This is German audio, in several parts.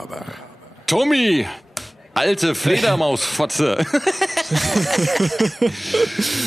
aber. Tommy! Alte Fledermausfotze.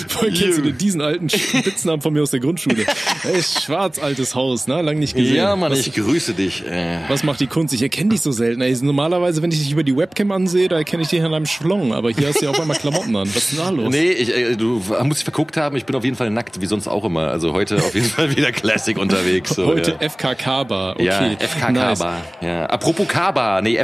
Woher kennst du denn diesen alten Spitznamen von mir aus der Grundschule? Ey, schwarz altes Haus, ne? Lang nicht gesehen. ja, Mann, was, ich grüße dich. Äh, was macht die Kunst? Ich erkenne dich so selten. Ey, normalerweise, wenn ich dich über die Webcam ansehe, da erkenne ich dich an einem Schlong. Aber hier hast du ja auf einmal Klamotten an. Was ist denn da los? Nee, ich, äh, du musst dich verguckt haben, ich bin auf jeden Fall nackt, wie sonst auch immer. Also heute auf jeden Fall wieder Classic unterwegs. So, Heute ja. FKK-Bar. Okay. Ja, FKK Nice. Bar. Ja. Apropos K-Bar, nee,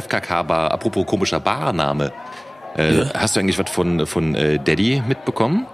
FKK Bar, apropos komischer Barname. Äh, Hast du eigentlich was von, von äh, Daddy mitbekommen?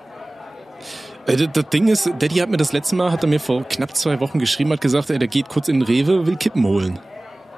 Äh, Das Ding ist, Daddy hat mir das letzte Mal, hat er mir vor knapp zwei Wochen geschrieben, hat gesagt, ey, der geht kurz in den Rewe, will Kippen holen.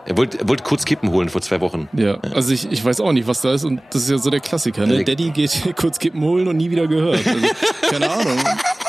Er wollte er wollte kurz Kippen holen vor zwei Wochen. Ja, also ich, ich weiß auch nicht, was da ist und das ist ja so der Klassiker, ne? Ja. Daddy geht kurz Kippen holen und nie wieder gehört. Also, keine Ahnung.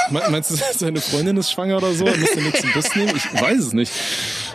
Me- Meinst du, seine Freundin ist schwanger oder so? Er muss den nächsten Bus nehmen? Ich weiß es nicht.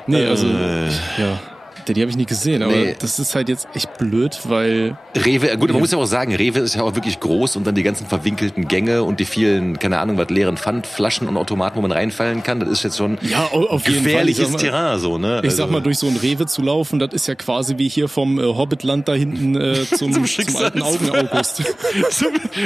Nee, also, ich, ja. Daddy habe ich nie gesehen, aber Nee. das ist halt jetzt echt blöd, weil Rewe, gut, man muss ja auch sagen, Rewe ist ja auch wirklich groß und dann die ganzen verwinkelten Gänge und die vielen, keine Ahnung, was leeren Pfandflaschen und Automaten, wo man reinfallen kann, das ist jetzt schon Ja, gefährliches Ich sag mal- Terrain, so, ne? Ich sag Also- mal, durch so ein Rewe zu laufen, das ist ja quasi wie hier vom äh, Hobbitland da hinten äh, zum, zum, Schicksals- alten Augen-August. Zum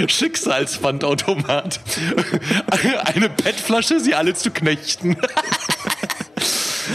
Schicksalspfandautomat. Eine PET-Flasche, sie alle zu knechten.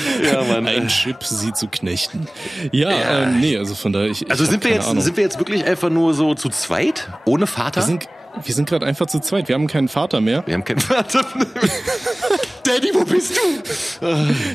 ja, Mann. Ein Chip, sie zu knechten. Ja, Ja. Ähm, nee, also von daher, ich, Also ich hab sind wir jetzt, Ahnung. sind wir jetzt wirklich einfach nur so zu zweit? Ohne Vater? wir sind, wir sind gerade einfach zu zweit. Wir haben keinen Vater mehr. Wir haben keinen Vater. Daddy, wo bist du?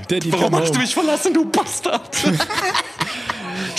Daddy, Warum hast du mich verlassen, du Bastard?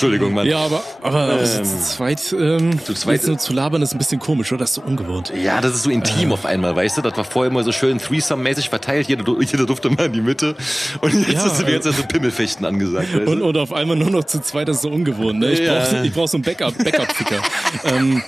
Entschuldigung, Mann. Ja, aber, aber so zu zweit, ähm, zu zweit- jetzt nur zu labern ist ein bisschen komisch, oder? Das ist so ungewohnt. Ja, das ist so intim auf einmal, weißt du? Das war vorher immer so schön Threesome-mäßig verteilt. Jeder, jeder durfte mal in die Mitte. Und jetzt Ja, ist jetzt also Pimmelfechten angesagt. Weißt Und, du? und auf einmal nur noch zu zweit, das ist so ungewohnt. Ne? Ich Ja. brauch ich brauch so einen Backup, Backup-Ficker. ähm,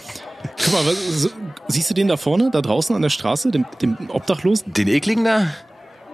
guck mal, was, so, siehst du den da vorne, da draußen an der Straße, den, den Obdachlosen? Den ekligen da?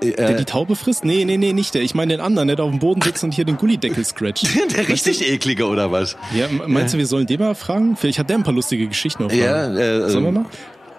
Der die Taube frisst? Nee, nee, nee, nicht der. Ich meine den anderen, der da auf dem Boden sitzt und hier den Gullideckel scratcht. Der richtig eklige oder was? Ja, meinst du, wir sollen den mal fragen? Vielleicht hat der ein paar lustige Geschichten auf Ja, äh, Sollen wir mal?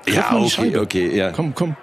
Klopf Ja, mal okay, okay, ja. Komm, komm.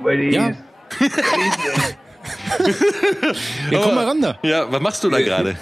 Weil Ja. Ja, komm mal ran da. Ja, was machst du da gerade?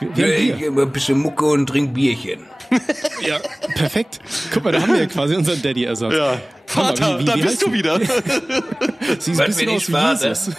Haben ich immer ein bisschen Mucke und trink Bierchen. Ja, perfekt. Guck mal, da haben wir ja quasi unseren Daddy-Ersatz. Ja. Vater, mal, wie- wie- da wie bist heißt du wieder. Siehst ein bisschen aus ich wie warte? Jesus.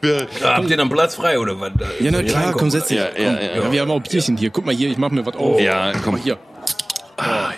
Wir- Ja, habt ihr dann Platz frei oder was? Ja, na klar, komm, setz dich. Ja, ja, ja. Ja, wir haben auch Bierchen hier. Guck mal hier, ich mach mir was auf. Ja, komm. mal hier.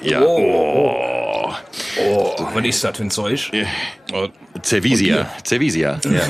Ja. Oh. Oh. Was ist das für ein Zeug? Oh, Cervisia. Cervisia. Ja.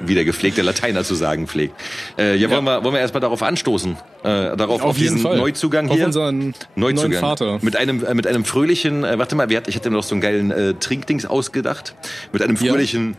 Wie der gepflegte Lateiner zu sagen pflegt. Äh, ja, wollen wir, wollen wir erstmal darauf anstoßen? Äh, darauf, auf, Auf jeden diesen Fall. Neuzugang Auf hier? unseren Neuzugang. neuen Vater. Mit einem, äh, mit einem fröhlichen, äh, warte mal, wir hat, ich hatte mir noch so einen geilen äh, Trinkdings ausgedacht. Mit einem Ja. fröhlichen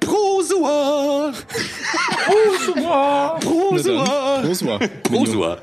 Prosua. Prosua. Prosua. Prosua. Prosua.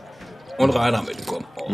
Und Rainer mitkommen. Oh.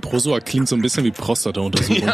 Prosua klingt so ein bisschen wie Prostata-Untersuchung.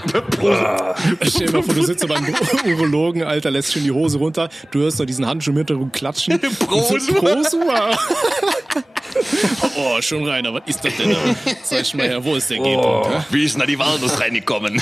Stell dir mal vor, du sitzt beim Urologen, Alter, lässt schon die Hose runter, du hörst noch diesen Handschuh im Hintergrund klatschen. Prosua. Prosua. oh, schon Rainer, was ist das denn? da? Zeig mal her, wo ist der G-Punkt? hä? Wie ist denn da die Walnuss reingekommen?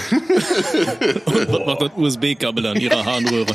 Was macht das USB-Kabel an ihrer Harnröhre?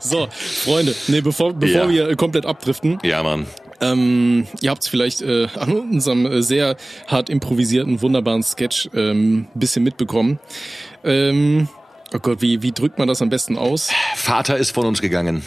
So, Freunde, nee, bevor, bevor Ja. wir komplett abdriften, ja, Mann. Ähm, ihr habt es vielleicht äh, an unserem äh, sehr hart improvisierten, wunderbaren Sketch ähm, bisschen mitbekommen. Ähm, oh Gott, wie, wie drückt man das am besten aus? Vater ist von uns gegangen.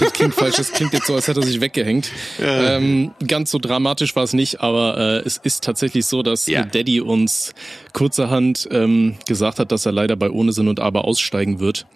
Das klingt falsch, das klingt jetzt so, als hätte er sich weggehängt. Ähm, ganz so dramatisch war es nicht, aber äh, es ist tatsächlich so, dass Ja. Daddy uns kurzerhand ähm, gesagt hat, dass er leider bei Ohne Sinn und Aber aussteigen wird.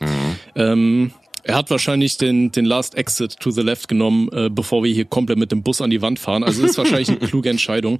Ähm, er hat wahrscheinlich den, den Last Exit to the Left genommen, äh, bevor wir hier komplett mit dem Bus an die Wand fahren. Also ist wahrscheinlich eine kluge Entscheidung.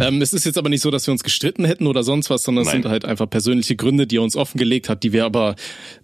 Ähm, es ist jetzt aber nicht so, dass wir uns gestritten hätten oder sonst was, sondern es sind halt einfach persönliche Gründe, die er uns offengelegt hat, die wir aber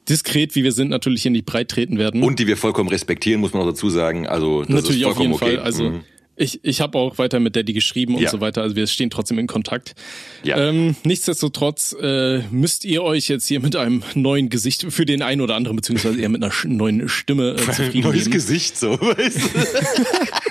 diskret, wie wir sind, natürlich hier nicht breit treten werden. Und die wir vollkommen respektieren, muss man auch dazu sagen. Also, das Natürlich ist auf vollkommen jeden okay. Fall. Also Mhm. Ich, ich habe auch weiter mit Daddy geschrieben und Ja. so weiter. Also wir stehen trotzdem in Kontakt. Ja. Ähm, nichtsdestotrotz äh, müsst ihr euch jetzt hier mit einem neuen Gesicht für den einen oder anderen, beziehungsweise eher mit einer neuen Stimme äh, zufrieden Neues geben. Gesicht, so, weißt du?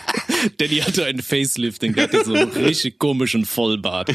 Danny hatte einen Facelifting, der hatte so einen richtig komischen Vollbart.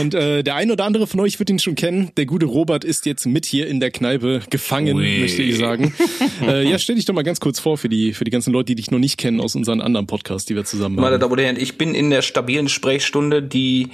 Und äh, der ein oder andere von euch wird ihn schon kennen. Der gute Robert ist jetzt mit hier in der Kneipe gefangen, Ui. möchte ich sagen. Äh, ja, stell dich doch mal ganz kurz vor für die, für die ganzen Leute, die dich noch nicht kennen aus unseren anderen Podcasts, die wir zusammen Meine machen. Damen und Herren, ich bin in der stabilen Sprechstunde die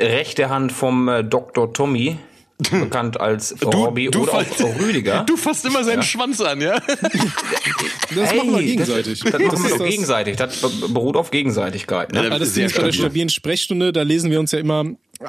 rechte Hand vom äh, Dr. Tommy, bekannt als Robby oder auch Rüdiger. Du fasst immer seinen Schwanz an, ja? Das machen wir Hey, gegenseitig. Das, das machen wir ist doch das- gegenseitig. Das be- beruht auf Gegenseitigkeit. Ne? Ja, das Ding ist bei der stabil. stabilen Sprechstunde, da lesen wir uns ja immer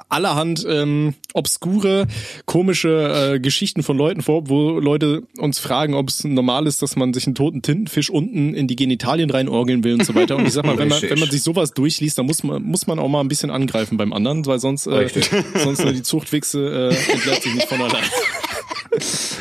allerhand ähm, obskure, komische äh, Geschichten von Leuten vor, wo Leute uns fragen, ob es normal ist, dass man sich einen toten Tintenfisch unten in die Genitalien reinorgeln will und so weiter. Und ich sag mal, wenn man, wenn man sich sowas durchliest, dann muss man, muss man auch mal ein bisschen angreifen beim anderen, weil sonst, äh, Richtig. sonst äh, die Zuchtwichse äh, entleert sich nicht von allein.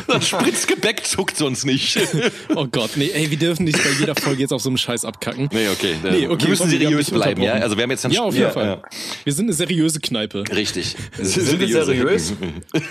Das Spritzgebäck zuckt sonst nicht. Oh Gott, nee, ey, wir dürfen nicht bei jeder Folge jetzt auf so einem Scheiß abkacken. Nee, okay. Nee, okay, wir müssen seriös bleiben, ja? Also wir haben jetzt dann Ja, auf jeden ja, Fall. ja. Wir sind eine seriöse Kneipe. Richtig. Sind wir seriös?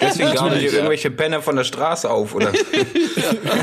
Deswegen gerade hier irgendwelche Penner von der Straße auf, oder?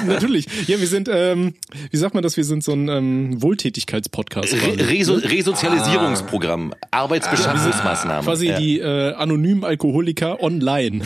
Natürlich. Ja, wir sind, ähm, wie sagt man das? Wir sind so ein ähm, Wohltätigkeitspodcast. Re quasi. Reso Resozialisierungsprogramm, Arbeitsbeschaffungsmaßnahmen. Quasi ja. die äh, anonymen Alkoholiker online.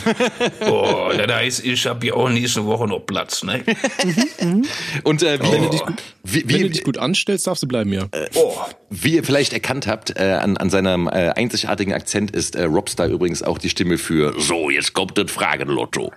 Oh, das heißt, ich hab ja auch nächste Woche noch Platz, ne? Und äh, wie, Wenn du dich gut- wie, Wenn du wie, dich gut anstellst, darfst du bleiben, ja. Oh, wie ihr vielleicht erkannt habt, äh, an, an seinem äh, einzigartigen Akzent ist äh, Robstar übrigens auch die Stimme für So, jetzt kommt das Fragenlotto.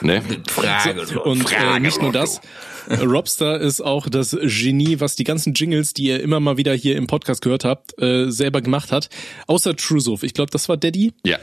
Ne? Frage. Und äh, Frage, nicht nur das. äh, Robstar ist auch das Genie, was die ganzen Jingles, die ihr immer mal wieder hier im Podcast gehört habt, äh, selber gemacht hat. Außer Trusov. Ich glaube, das war Daddy. Ja.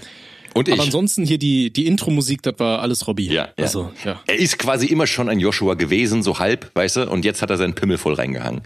Und ich. Aber ansonsten hier die, die Intro-Musik, das war alles Robbie. ja, ja. Also, ja. Er ist quasi immer schon ein Joshua gewesen, so halb, weißt du, und jetzt hat er seinen Pimmel voll reingehangen.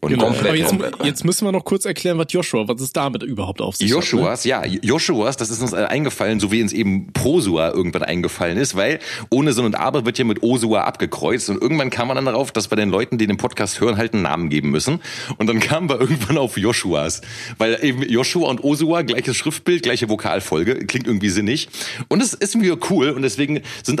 Und Genau. Komplett, Aber jetzt, komplett. jetzt müssen wir noch kurz erklären, was Joshua, was es damit überhaupt auf sich hat. Ne? Joshuas, ja, Joshuas, das ist uns eingefallen, so wie uns eben Prosua irgendwann eingefallen ist, weil ohne Sinn und Aber wird ja mit Osua abgekreuzt und irgendwann kam man dann darauf, dass wir den Leuten, die den Podcast hören, halt einen Namen geben müssen und dann kamen wir irgendwann auf Joshuas, weil eben Joshua und Osua, gleiches Schriftbild, gleiche Vokalfolge, klingt irgendwie sinnig und es ist irgendwie cool und deswegen sind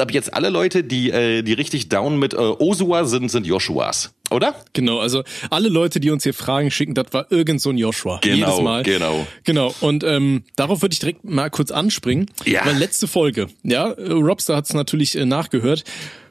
ab jetzt alle Leute, die, äh, die richtig down mit äh, Osua sind, sind Joshuas, oder? Genau, also alle Leute, die uns hier Fragen schicken, das war irgend so ein Joshua. Genau, Jedes Mal. genau. Genau. Und ähm, darauf würde ich direkt mal kurz anspringen. Ja. Weil letzte Folge, ja, Robster hat es natürlich äh, nachgehört.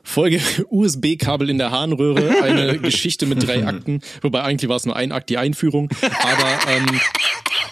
Folge USB-Kabel in der Harnröhre, eine Geschichte mit drei Akten, wobei eigentlich war es nur ein Akt, die Einführung. Aber ähm,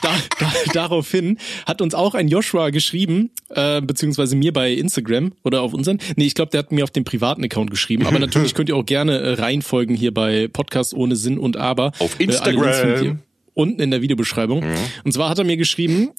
da, da, daraufhin hat uns auch ein Joshua geschrieben, äh, beziehungsweise mir bei Instagram oder auf unseren. Nee, ich glaube, der hat mir auf dem privaten Account geschrieben. Aber natürlich könnt ihr auch gerne äh, reinfolgen hier bei Podcast ohne Sinn und Aber. Auf Äh, Instagram. ihr Unten in der Videobeschreibung. Und zwar hat er mir geschrieben,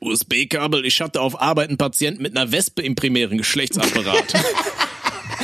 USB-Kabel, ich hatte auf Arbeit einen Patienten mit einer Wespe im primären Geschlechtsapparat.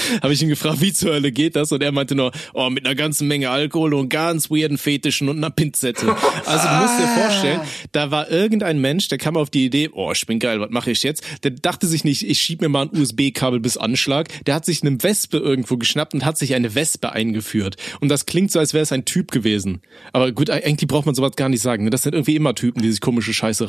Habe ich ihn gefragt, wie zur Hölle geht das? Und er meinte nur, oh, mit einer ganzen Menge Alkohol und ganz weirden Fetischen und einer Pinzette. Also du musst dir vorstellen, da war irgendein Mensch, der kam auf die Idee, oh, ich bin geil, was mache ich jetzt? Der dachte sich nicht, ich schieb mir mal ein USB-Kabel bis Anschlag. Der hat sich eine Wespe irgendwo geschnappt und hat sich eine Wespe eingeführt. Und das klingt so, als wäre es ein Typ gewesen. Aber gut, eigentlich braucht man sowas gar nicht sagen. ne? Das sind irgendwie immer Typen, die sich komische Scheiße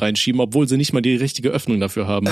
reinschieben, obwohl sie nicht mal die richtige Öffnung dafür haben.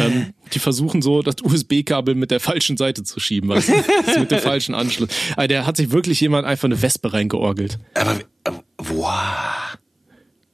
Ähm, die versuchen so, das USB-Kabel mit der falschen Seite zu schieben, weißt du? Das mit dem falschen Anschluss. Aber der hat sich wirklich jemand einfach eine Wespe reingeorgelt. Aber, aber wow.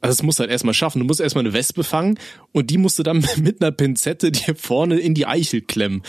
Also es muss halt erstmal schaffen. Du musst erstmal eine Wespe fangen und die musst du dann mit einer Pinzette dir vorne in die Eichel klemmen.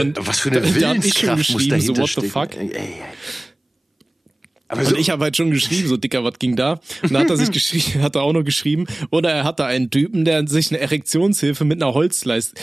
Und Was für eine da, da hab ich schon Willenskraft muss geschrieben, so what the fuck. Ey, ey. Aber Und so, ich habe halt schon geschrieben, so dicker, was ging da? Und dann hat er sich geschrieben, hat er auch noch geschrieben, oder er hatte einen Typen, der sich eine Erektionshilfe mit einer Holzleiste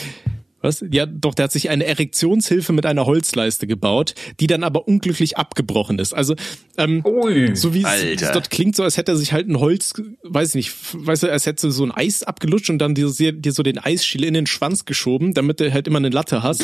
was? Ja, doch, der hat sich eine Erektionshilfe mit einer Holzleiste gebaut, die dann aber unglücklich abgebrochen ist. Also, ähm, Ui. so wie es dort klingt, so als hätte er sich halt ein Holz, weiß ich nicht, weißt du, als hätte so ein Eis abgelutscht und dann dir, dir so den Eisschiele in den Schwanz geschoben, damit du halt immer eine Latte hast.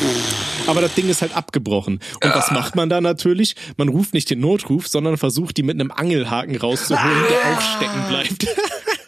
Aber das Ding ist halt abgebrochen. Und was macht man da natürlich? Man ruft nicht den Notruf, sondern versucht, die mit einem Angelhaken rauszuholen, der auch stecken bleibt.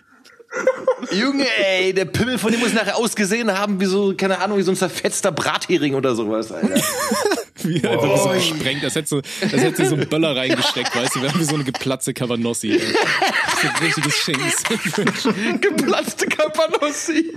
Junge, ey, der Pimmel von dem muss nachher ausgesehen haben wie so, keine Ahnung, wie so ein zerfetzter Brathering oder sowas, Alter. Wie einfach wie so gesprengt. Das hätte so, das hätte so einen Böller reingesteckt, weißt du, wir haben wie so eine geplatzte Cavanossi. So ein richtiges Schinks. Geplatzte Capanossi.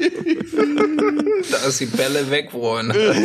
Da ist die Bälle weg, Freunde.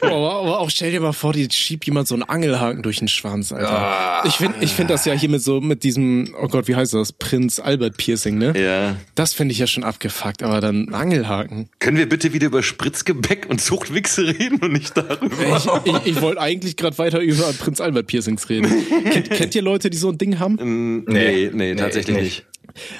aber, aber auch stell dir mal vor, die schiebt jemand so einen Angelhaken durch den Schwanz, Alter. Ich finde ich find das ja hier mit so, mit diesem, oh Gott, wie heißt das? Prinz Albert Piercing, ne? Ja. Das finde ich ja schon abgefuckt, aber dann Angelhaken. Können wir bitte wieder über Spritzgebäck und Zuchtwichse reden und nicht darüber? Ich, ich, ich wollte eigentlich gerade weiter über Prinz Albert Piercings reden. kennt, kennt ihr Leute, die so ein Ding haben? nee, nee, tatsächlich nee. nicht.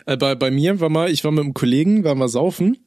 Äh, bei, bei mir war mal, ich war mit einem Kollegen, waren wir saufen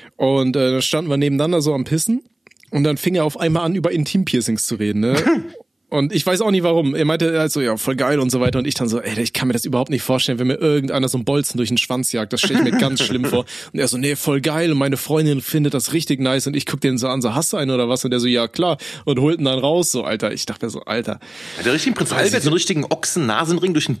und äh, da standen wir nebeneinander so am Pissen und dann fing er auf einmal an, über Intimpiercings zu reden, ne? Und ich weiß auch nicht warum. Er meinte halt so, ja, voll geil und so weiter. Und ich dann so, ey, ich kann mir das überhaupt nicht vorstellen, wenn mir irgendeiner so einen Bolzen durch den Schwanz jagt. Das stelle ich mir ganz schlimm vor. Und er so, nee, voll geil. Und meine Freundin findet das richtig nice. Und ich guck den so an, so, hast du einen oder was? Und der so, ja, klar. Und holt ihn dann raus. So, Alter. Ich dachte mir so, Alter. Hat der richtigen Prinz Albert so einen richtigen Ochsen-Nasenring durch den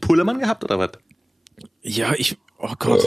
Pullermann gehabt oder was? Ja, ich, oh Gott.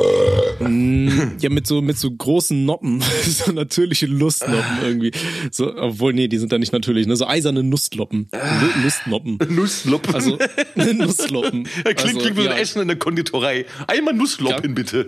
Mm, ja, mit so, mit so großen Noppen. so natürliche Lustnoppen irgendwie. So, obwohl, nee, die sind da nicht natürlich, ne? So eiserne Nussloppen. Lu- Lustnoppen. Nussloppen. Also, Nussloppen. klingt, also, klingt wie so ein ja, Essen in der Konditorei. Einmal Nussloppen, bitte.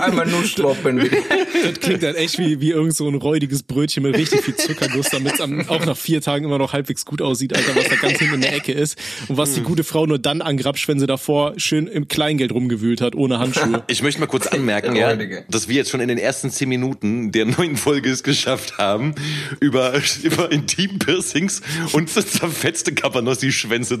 Einmal nur stoppen, bitte. Das klingt halt echt wie, wie irgend so ein räudiges Brötchen mit richtig viel Zuckerguss, damit es auch nach vier Tagen immer noch halbwegs gut aussieht, Alter, was da ganz hinten in der Ecke ist. Und was die gute Frau nur dann angrapscht, wenn sie davor schön im Kleingeld rumgewühlt hat, ohne Handschuhe. Ich möchte mal kurz anmerken, ja, dass wir jetzt schon in den ersten zehn Minuten der neuen Folge es geschafft haben, über, über Intim-Piercings und zerfetzte Cabanossi-Schwänze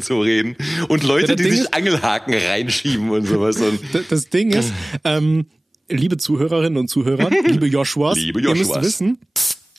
zu reden. Und Leute, Ja, die Ding sich Angelshaken reinschieben und sowas. Und Das, Ding ist, ähm, liebe Zuhörerinnen und Zuhörer, liebe Joshuas, Liebe ihr müsst Joshuas. wissen.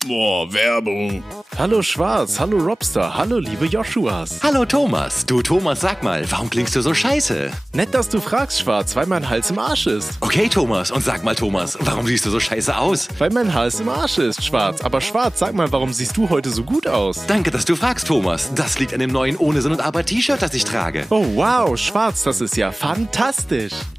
Boah, Werbung. Hallo Schwarz, hallo Robster, hallo liebe Joshuas. Hallo Thomas. Du Thomas, sag mal, warum klingst du so scheiße? Nett, dass du fragst, Schwarz, weil mein Hals im Arsch ist. Okay, Thomas, und sag mal, Thomas, warum siehst du so scheiße aus? Weil mein Hals im Arsch ist, Schwarz. Aber Schwarz, sag mal, warum siehst du heute so gut aus? Danke, dass du fragst, Thomas. Das liegt an dem neuen Ohne Sinn und Aber T-Shirt, das ich trage. Oh wow, Schwarz, das ist ja fantastisch.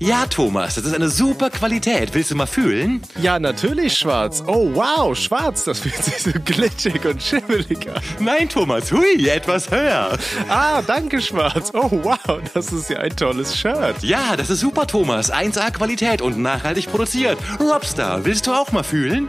Ja, Thomas, das ist eine super Qualität. Willst du mal fühlen? Ja, natürlich, Schwarz. Oh wow, Schwarz, das fühlt sich so glitschig und schimmelig an. Nein, Thomas, hui, etwas höher. Ah, danke, Schwarz. Oh wow, das ist ja ein tolles Shirt. Ja, das ist super, Thomas. 1A Qualität und nachhaltig produziert. Robstar, willst du auch mal fühlen?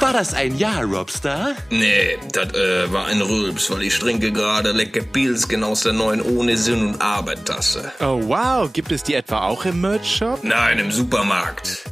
War das ein Ja, Robstar? Nee, das äh, war ein Rülps, weil ich trinke gerade lecker Pilzken aus der neuen Ohne Sinn und Arbeit-Tasse. Oh wow, gibt es die etwa auch im Merch-Shop? Nein, im Supermarkt.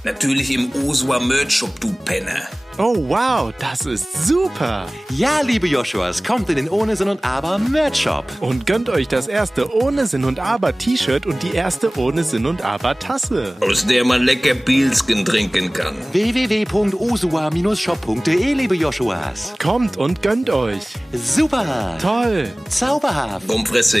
Natürlich im Osua Merch Shop, du Penner. Oh wow, das ist super. Ja, liebe Joshuas, kommt in den Ohne Sinn und Aber Merch Shop. Und gönnt euch das erste ohne Sinn und Aber T-Shirt und die erste ohne Sinn und Aber Tasse. Aus der man lecker Pilzken trinken kann. www.osua-shop.de, liebe Joshuas. Kommt und gönnt euch. Super. Toll. Zauberhaft. Komm, fresse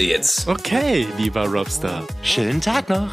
jetzt. Okay, lieber Robstar. Schönen Tag noch.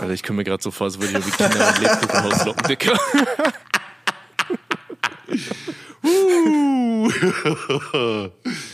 Alter, ich komme mir gerade so vor, als würde ich Kinder und Lebkuchen auslocken, Dicker. uh.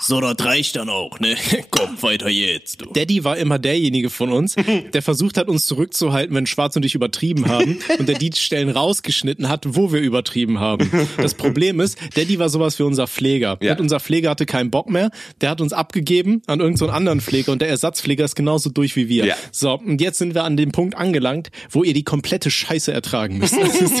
So, das reicht dann auch, ne? Komm, weiter jetzt, du. Daddy war immer derjenige von uns, der versucht hat, uns zurückzuhalten, wenn Schwarz und ich übertrieben haben und der die Stellen rausgeschnitten hat, wo wir übertrieben haben. Das Problem ist, Daddy war sowas wie unser Pfleger. Ja. Und unser Pfleger hatte keinen Bock mehr, der hat uns abgegeben an irgendeinen so anderen Pfleger und der Ersatzpfleger ist genauso durch wie wir. Ja. So, und jetzt sind wir an dem Punkt angelangt, wo ihr die komplette Scheiße ertragen müsst. Also, es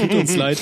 tut uns leid.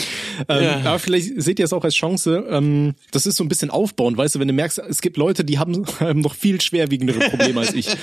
Ähm, Aber vielleicht seht ihr es auch als Chance. Ähm, das ist so ein bisschen aufbauend, weißt du, wenn du merkst, es gibt Leute, die haben, haben noch viel schwerwiegendere Probleme als ich.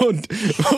Und,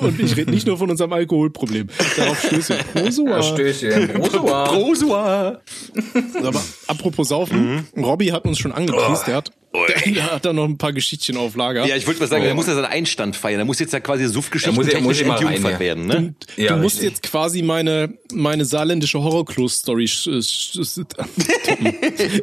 und ich rede nicht nur von unserem Alkoholproblem. Darauf stöße ich. Prosua. Stößchen. Prosua. Prosua. Aber apropos Saufen, Robby hat uns schon angepriest, der hat, der, der hat da noch ein paar Geschichtchen auf Lager. Ja, ich wollte mal sagen, er muss ja seinen Einstand feiern. Er muss jetzt ja quasi Suffgeschichten Da muss ich- muss ich mal rein, entjungfert ja. werden, ne? Du, Ja, du musst richtig. jetzt quasi meine, meine saarländische Horrorklo-Story sch- sch- sch- toppen.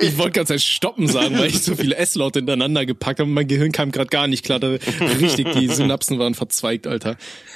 Ich wollte ganz stoppen sagen, weil ich so viele S-Laute hintereinander gepackt habe mein Gehirn kam gerade gar nicht klar. Da richtig, die Synapsen waren verzweigt, Alter.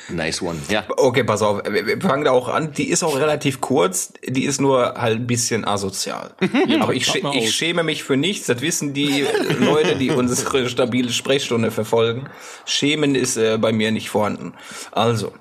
Nice one. Ja. Okay, pass auf, wir fangen da auch an. Die ist auch relativ kurz, die ist nur halt ein bisschen asozial. Aber ich, mal ich schäme mich für nichts, das wissen die Leute, die unsere stabile Sprechstunde verfolgen. Schämen ist äh, bei mir nicht vorhanden. Also,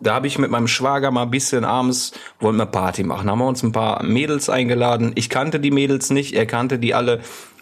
da habe ich mit meinem Schwager mal ein bisschen abends, wollten wir Party machen. Haben wir uns ein paar Mädels eingeladen. Ich kannte die Mädels nicht, er kannte die alle.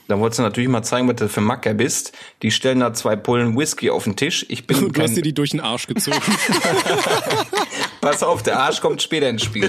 Da wolltest du natürlich mal zeigen, was du für Macker bist. Die stellen da zwei Pullen Whisky auf den Tisch. Ich bin Du hast dir die durch den Arsch gezogen. Pass auf, der Arsch kommt später ins Spiel.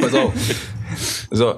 Pass auf. So.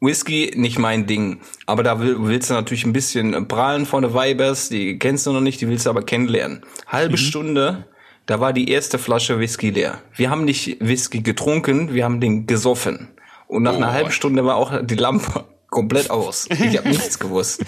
Whisky, nicht mein Ding. Aber da will, willst du natürlich ein bisschen prahlen von der Vibers, die kennst du noch nicht, die willst du aber kennenlernen. Halbe Stunde, da war die erste Flasche Whisky leer. Wir haben nicht Whisky getrunken, wir haben den gesoffen. Und nach einer halben Stunde war auch die Lampe komplett aus. Ich habe nichts gewusst.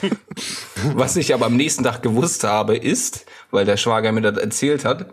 Was ich aber am nächsten Tag gewusst habe, ist, weil der Schwager mir das erzählt hat,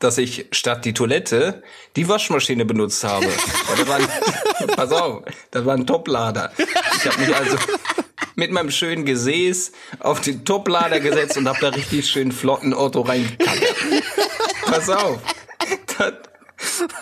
dass ich statt die Toilette die Waschmaschine benutzt habe. Das war ein, pass auf, das war ein Toplader. Ich habe mich also mit meinem schönen Gesäß auf den Toplader gesetzt und habe da richtig schön flotten Otto reingekackt. Pass auf. Das,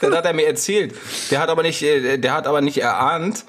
das hat er mir erzählt. Der hat aber nicht, äh, der hat aber nicht erahnt,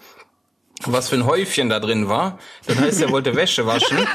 was für ein Häufchen da drin war. Das heißt, er wollte Wäsche waschen.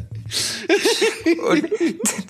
Und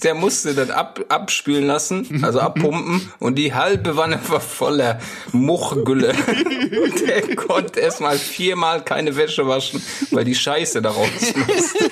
der musste das ab, abspülen lassen, also abpumpen, und die halbe Wanne war voller Muchgülle. Und der konnte erst mal viermal keine Wäsche waschen, weil die Scheiße da raus musste.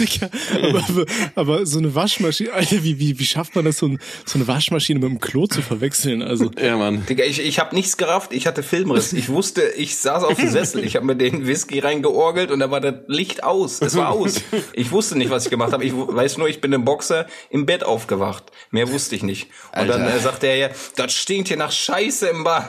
Digga, aber, aber, aber so eine Waschmaschine, Alter, wie, wie, wie schafft man das, so, ein, so eine Waschmaschine mit einem Klo zu verwechseln? Also, Ja, Mann. Digga, ich, ich habe nichts gerafft, ich hatte Filmriss. Ich wusste, ich saß auf dem Sessel, ich habe mir den Whisky reingeorgelt und da war das Licht aus. Es war aus. Ich wusste nicht, was ich gemacht habe. Ich weiß nur, ich bin im Boxer im Bett aufgewacht. Mehr wusste ich nicht. Und dann Alter. äh, sagte er ja, das stinkt hier nach Scheiße im Bad.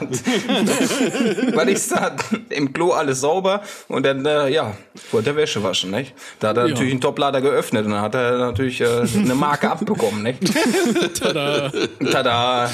Weil ich sah im Klo alles sauber und dann, äh, ja, wollte er Wäsche waschen, nicht? Da hat er Ja. natürlich einen Toplader geöffnet und dann hat er natürlich äh, eine Marke abbekommen, nicht? tada. Tada.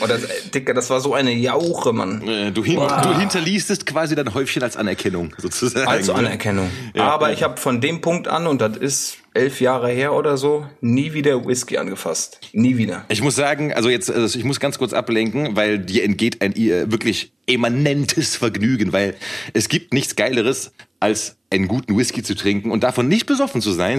Und das, Dicker, das war so eine Jauche, Mann. Äh, Du, hin, du hinterließest quasi dein Häufchen als Anerkennung, sozusagen. Als ne? Anerkennung. Ja, Aber ich habe von dem Punkt an, und das ist elf Jahre her oder so, nie wieder Whisky angefasst. Nie wieder. Ich muss sagen, also jetzt, also ich muss ganz kurz ablenken, weil dir entgeht ein äh, wirklich emanentes Vergnügen, weil es gibt nichts Geileres, als einen guten Whisky zu trinken und davon nicht besoffen zu sein,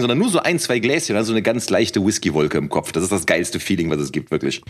sondern nur so ein, zwei Gläschen, also eine ganz leichte Whiskywolke im Kopf. Das ist das geilste Feeling, was es gibt, wirklich.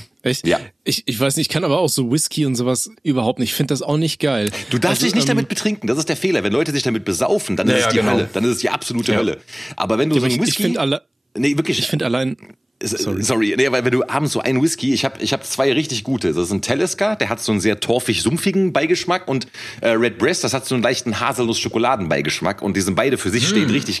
Echt? Ja. Ich, ich weiß nicht, ich kann aber auch so Whisky und sowas überhaupt nicht. Ich finde das auch nicht geil. Du darfst Also, dich nicht ähm, damit betrinken, das ist der Fehler. Wenn Leute sich damit besaufen, dann ist Ja, es ja, die genau. Hölle. Dann ist es die absolute Hölle. Aber wenn du so aber einen ich, Whisky... ich finde alle, nee, wirklich. ich finde allein, Sorry. Sorry, nee, weil wenn du abends so einen Whisky, ich habe ich hab zwei richtig gute. Das ist ein Talisker, der hat so einen sehr torfig-sumpfigen Beigeschmack und äh, Red Breast, das hat so einen leichten Haselnuss-Schokoladen-Beigeschmack und die sind beide für sich stehend richtig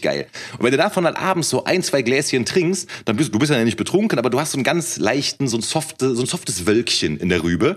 geil. Und wenn du davon dann abends so ein, zwei Gläschen trinkst, dann bist du bist ja nicht betrunken, aber du hast so einen ganz leichten, so ein, softe, so ein softes Wölkchen in der Rübe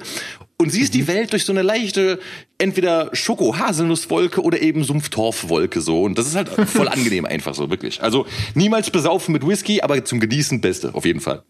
und siehst die Welt durch so eine leichte, entweder Schoko-Haselnusswolke oder eben Sumpftorfwolke so. Und das ist halt voll angenehm einfach so, wirklich. Also niemals besaufen mit Whisky, aber zum Genießen Beste, auf jeden Fall.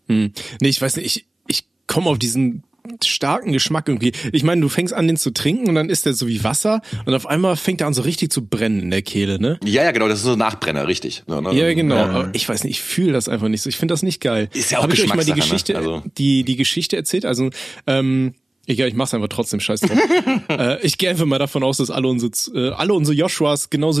nee, ich weiß nicht, ich, ich komme auf diesen starken Geschmack irgendwie. Ich meine, du fängst an, den zu trinken und dann ist der so wie Wasser und auf einmal fängt er an so richtig zu brennen in der Kehle, ne? Ja, ja, genau, das ist so ein Nachbrenner, richtig. Ja, ne? Ja, genau. Aber ich weiß nicht, ich fühle das einfach nicht so. Ich finde das nicht geil. Ist ja auch Hab ich euch mal die Geschmackssache, Geschichte, ne? Also- die, die Geschichte erzählt? Also, ähm, Egal, ich mach's einfach trotzdem, scheiß drauf. äh, ich gehe einfach mal davon aus, dass alle unsere, äh, alle unsere Joshuas genauso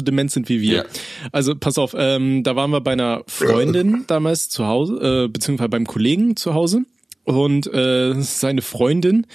dement sind wie wir. Ja. Also pass auf, ähm, da waren wir bei einer Freundin damals zu Hause, äh, beziehungsweise beim Kollegen zu Hause. Und äh, seine Freundin,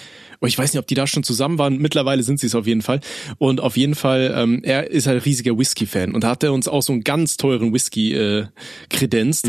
oh, ich weiß nicht, ob die da schon zusammen waren, mittlerweile sind sie es auf jeden Fall. Und auf jeden Fall, ähm, er ist halt riesiger Whisky-Fan. Und da hat er uns auch so einen ganz teuren Whisky äh, kredenzt.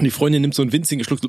Und die Freundin nimmt so einen winzigen Schluck so,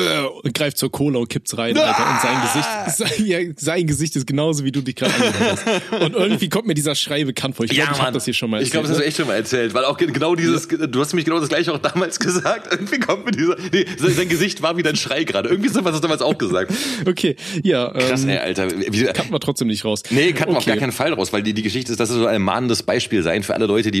und greift zur Cola und kippt's rein, Alter. Und sein Gesicht, sein, ja, sein Gesicht ist genauso, wie du dich gerade angehört hast. Und irgendwie kommt mir dieser Schrei bekannt vor. Ich glaube, ich habe das hier schon mal Ich glaube, das hast du echt schon mal erzählt, weil auch ge- genau dieses, du hast mich genau das gleiche auch damals gesagt. Irgendwie kommt mir dieser, nee, sein Gesicht war wie dein Schrei gerade. Irgendwie so was hast du damals auch gesagt. Okay, ja. Krass, ähm, ey, Alter. Wie, Kann man trotzdem nicht raus. Nee, kann man auf Okay. gar keinen Fall raus, weil die, die Geschichte ist, das soll ein mahnendes Beispiel sein für alle Leute, die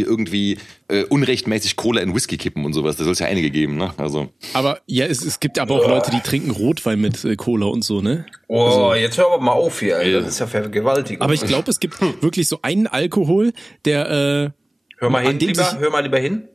irgendwie äh, unrechtmäßig Cola in Whisky kippen und sowas. Da soll es ja einige geben, ne? Also. Aber ja, es, es gibt aber auch Leute, die trinken Rotwein mit äh, Cola und so, ne? Oh, jetzt hör aber mal auf hier, Alter. Das ist ja vergewaltigend. Aber ich glaube, es gibt wirklich so einen Alkohol, der äh, hör mal an hin, lieber, sich- hör mal lieber hin.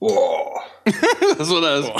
Oh. Was war das?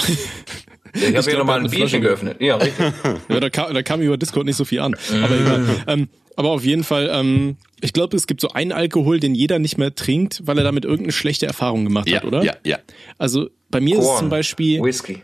Ich habe hier nochmal ein Bierchen geöffnet. Ja, richtig. Ja, da kam, da kam über Discord nicht so viel an. Aber egal. Ähm, aber auf jeden Fall, ähm, ich glaube, es gibt so einen Alkohol, den jeder nicht mehr trinkt, weil er damit irgendeine schlechte Erfahrung gemacht Ja, hat, oder? ja, ja. Also bei mir ist es Korn. zum Beispiel, Whisky.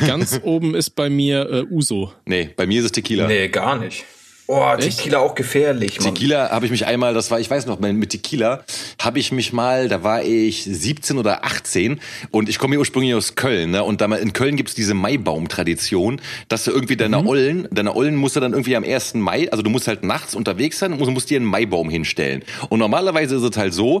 ganz oben ist bei mir äh, Uso. Nee, bei mir ist es Tequila. Nee, gar nicht. Oh, Tequila auch gefährlich, Mann. Tequila habe ich mich einmal, das war, ich weiß noch, mit Tequila habe ich mich mal, da war ich 17 oder 18 und ich komme ja ursprünglich aus Köln, ne? Und da mal in Köln gibt's diese Maibaum-Tradition, dass du irgendwie deiner Ollen, deiner Ollen musst du dann irgendwie am 1. Mai, also du musst halt nachts unterwegs sein und musst, musst dir einen Maibaum hinstellen. Und normalerweise ist es halt so,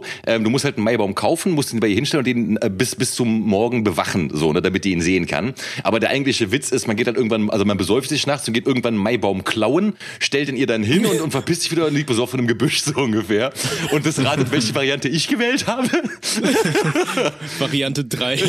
ähm, du musst halt einen Maibaum kaufen, musst ihn bei ihr hinstellen und den äh, bis, bis zum Morgen bewachen, so, ne, damit die ihn sehen kann. Aber der eigentliche Witz ist, man geht halt irgendwann, also man besäuft sich nachts und geht irgendwann einen Maibaum klauen, stellt ihn ihr dann hin und, und verpisst sich wieder und liegt besoffen im Gebüsch, so ungefähr. Und das ratet, welche Variante ich gewählt habe. Variante 3. Du,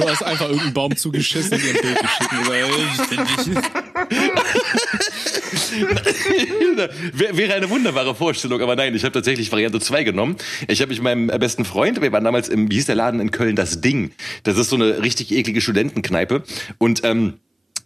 du hast einfach irgendeinen Baum zugeschissen und ihr ein Bild geschickt. Wäre eine wunderbare Vorstellung, aber nein, ich habe tatsächlich Variante 2 genommen. Ich habe mich meinem besten Freund, wir waren damals im, wie hieß der Laden in Köln, das Ding. Das ist so eine richtig eklige Studentenkneipe. Und ähm,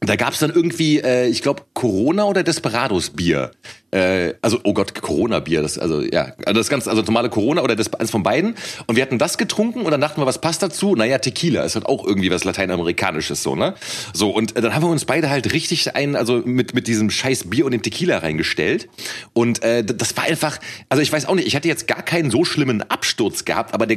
da gab's dann irgendwie, äh, ich glaube, Corona oder Desperados Bier. Äh, also, oh Gott, Corona-Bier. Das, also, ja, also das ganz, also normale Corona oder das, eins von beiden. Und wir hatten das getrunken und dann dachten wir, was passt dazu? Naja, Tequila ist halt auch irgendwie was Lateinamerikanisches, so, ne? So, und äh, dann haben wir uns beide halt richtig ein, also mit, mit diesem scheiß Bier und dem Tequila reingestellt. Und äh, das war einfach, also ich weiß auch nicht, ich hatte jetzt gar keinen so schlimmen Absturz gehabt, aber der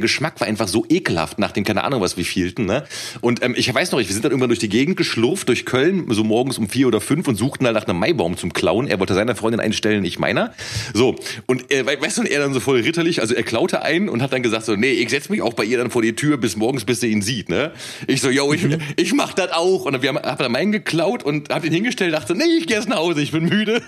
Geschmack war einfach so ekelhaft nach dem, keine Ahnung was, wie vielten, ne? Und ähm, ich weiß noch, nicht, wir sind dann irgendwann durch die Gegend geschlurft, durch Köln, so morgens um vier oder fünf und suchten halt nach einem Maibaum zum Klauen. Er wollte seiner Freundin einstellen, ich meiner. So, und äh, we- weißt du, und er dann so voll ritterlich, also er klaute einen und hat dann gesagt so, nee, ich setz mich auch bei ihr dann vor die Tür bis morgens, bis sie ihn sieht, ne? Ich so, yo, ich, ich mach das auch. Und dann wir haben, hab dann meinen geklaut und hab ihn hingestellt, dachte, nee, ich geh jetzt nach Hause, ich bin müde.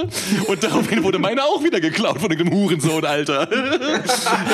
und daraufhin wurde meine auch wieder geklaut von dem Hurensohn, Alter.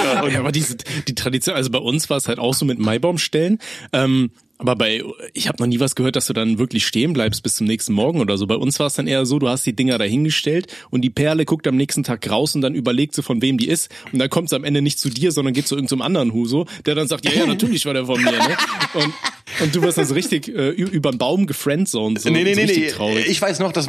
ja, und Ja, aber diese, die Tradition, also bei uns war es halt auch so mit Maibaumstellen. Ähm, aber bei, ich habe noch nie was gehört, dass du dann wirklich stehen bleibst bis zum nächsten Morgen oder so. Bei uns war es dann eher so, du hast die Dinger dahingestellt und die Perle guckt am nächsten Tag raus und dann überlegt sie, von wem die ist. Und dann kommt es am Ende nicht zu dir, sondern geht zu irgendeinem anderen Huso, der dann sagt, ja, ja, natürlich war der von mir, ne? Und, und du wirst dann so richtig äh, über den Baum gefriendzoned. So, Nee, nee, so nee, nee. traurig. Ich weiß noch, dass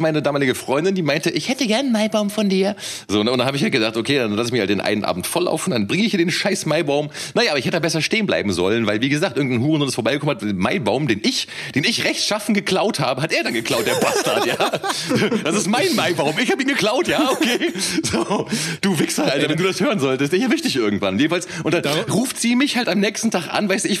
meine damalige Freundin, die meinte, ich hätte gern einen Maibaum von dir. So, und dann habe ich ja gedacht, okay, dann lass ich mich halt den einen Abend volllaufen, dann bringe ich hier den scheiß Maibaum. Naja, aber ich hätte da besser stehen bleiben sollen, weil, wie gesagt, irgendein Hurensohn ist vorbeigekommen hat, den Maibaum, den ich, den ich rechtschaffen geklaut habe, hat er dann geklaut, der Bastard, ja. Das ist mein Maibaum, ich habe ihn geklaut, ja, okay. So, du Wichser, Alter, wenn du das hören solltest, ich erwisch dich irgendwann. Jedenfalls, und dann ruft sie mich halt am nächsten Tag an, weißt du, ich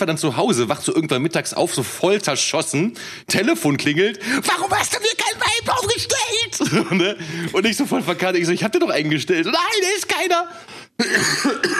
war dann zu Hause, wacht so irgendwann mittags auf, so voll zerschossen, Telefon klingelt, warum hast du mir keinen Maibaum gestellt? Ne? und ich so voll verkannt, ich so, ich hab dir doch eingestellt. Nein, da ist keiner.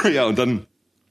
ja, und dann,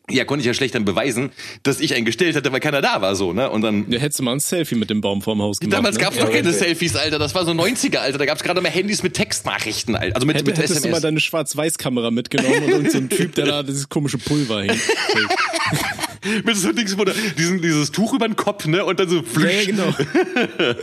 ja, konnte ich ja schlecht dann beweisen, dass ich einen gestellt hatte, weil keiner da war, so, ne? Und dann, Ja, hättest du mal ein Selfie mit dem Baum vorm Haus gemacht. damals ne? gab's noch keine richtig. Selfies, Alter, das war so 90er, Alter, da gab's gerade mal Handys mit Textnachrichten, Alter. Also mit, Hätt- mit Hättest du mal SMS. deine Schwarz-Weiß-Kamera mitgenommen und so ein Typ, der da dieses komische Pulver hängt. mit so Dings, wo da diesen, dieses Tuch über den Kopf, ne? Und dann so Ja, flüsch. ja, genau.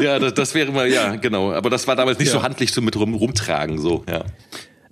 Ja, das, das wäre mal, ja, genau. Aber das war damals nicht Ja. so handlich so mit rum, rumtragen, so, ja.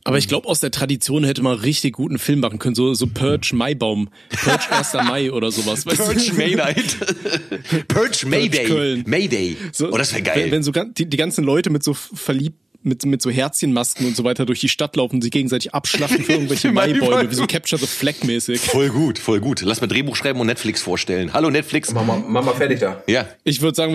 Aber ich glaube, aus der Tradition hätte man richtig guten Film machen können. So, so Purge Maibaum. Purge 1. Mai oder sowas. weißt? Purge May Night. Purge Mayday. Köln. Mayday. So, oh, das wäre geil. Wenn, wenn so die, die ganzen Leute mit so verliebt mit, mit so Herzchenmasken und so weiter durch die Stadt laufen und sich gegenseitig abschlachten für irgendwelche Maibäume. Wie so Capture the Flag mäßig. Voll gut, voll gut. Lass mal Drehbuch schreiben und Netflix vorstellen. Hallo Netflix. Mach mal, mach mal fertig da. Ja. Ich würde sagen,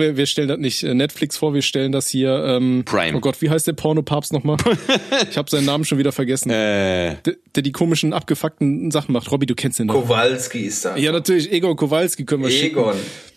wir, wir stellen das nicht äh, Netflix vor, wir stellen das hier ähm, Prime. Oh Gott, wie heißt der Pornopapst nochmal? ich habe seinen Namen schon wieder vergessen. Äh, der, der die komischen abgefuckten Sachen macht. Robby, du kennst den doch. Kowalski ist da. Ja, natürlich. Egon Kowalski können wir schicken.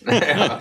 Ja.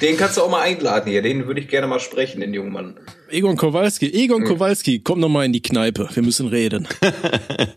Den kannst du auch mal einladen hier. Den würde ich gerne mal sprechen, den jungen Mann. Egon Kowalski. Egon Kowalski, komm noch mal in die Kneipe. Wir müssen reden.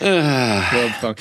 ja, Frank.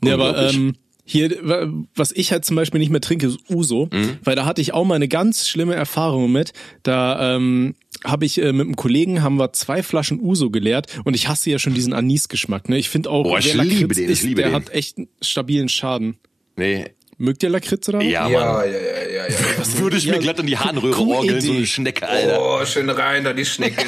nee, aber ähm, hier, wa- was ich halt zum Beispiel nicht mehr trinke, ist Uso, weil da hatte ich auch mal eine ganz schlimme Erfahrung mit. Da ähm, habe ich äh, mit einem Kollegen haben wir zwei Flaschen Uso geleert und ich hasse ja schon diesen Anis-Geschmack. Ne? Ich finde auch, Boah, ich liebe den, ich liebe der den. hat echt einen stabilen Schaden. nee. Mögt ihr Lakritz oder was? Ja, Mann. Ja, ja, ja, ja, ja. Das würde ich mir glatt in die Harnröhre orgeln, so eine Schnecke, Alter. Oh, schön rein da, die Schnecke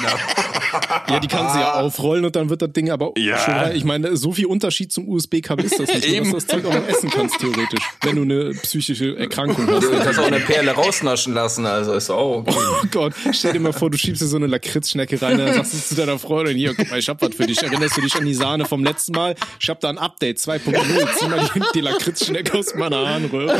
da. Ja, die kannst du ja aufrollen und dann wird das Ding aber Ja. schön rein. Ich meine, so viel Unterschied zum USB-Kabel ist das nicht, nur, dass Eben. du das Zeug auch noch essen kannst, theoretisch. Wenn du eine psychische Erkrankung hast. Du kannst auch eine Perle rausnaschen lassen, also ist auch okay. Oh Gott, stell dir mal vor, du schiebst dir so eine Lakritzschnecke rein, dann sagst du zu deiner Freundin, hier, guck mal, ich hab was für dich. Erinnerst du dich an die Sahne vom letzten Mal? Ich hab da ein Update 2.0. Zieh mal die, die Lakritzschnecke aus meiner Harnröhre.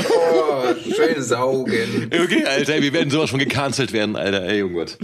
Oh, schön saugen. Logan. Okay, Alter, wir werden sowas schon gecancelt werden, Alter. Ey, oh Gott.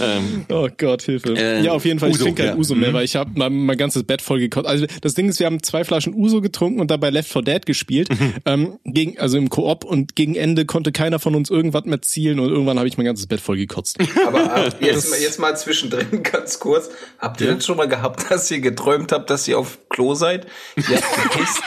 Ähm, Oh Gott, Hilfe. Äh, ja, auf jeden Fall, ich Uso, trinke kein ja. Uso Mhm. mehr, weil ich habe mein, mein ganzes Bett voll gekotzt. Also das Ding ist, wir haben zwei Flaschen Uso getrunken und dabei Left 4 Dead gespielt. Mhm. Ähm, gegen, also im Koop und gegen Ende konnte keiner von uns irgendwas mehr zielen und irgendwann habe ich mein ganzes Bett voll gekotzt. Aber äh, jetzt, mal- jetzt mal zwischendrin ganz kurz. Habt ihr das schon mal gehabt, dass ihr geträumt habt, dass ihr auf Klo seid? Ihr habt gepisst.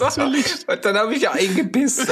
Was? Und dann habe ich ja eingepisst.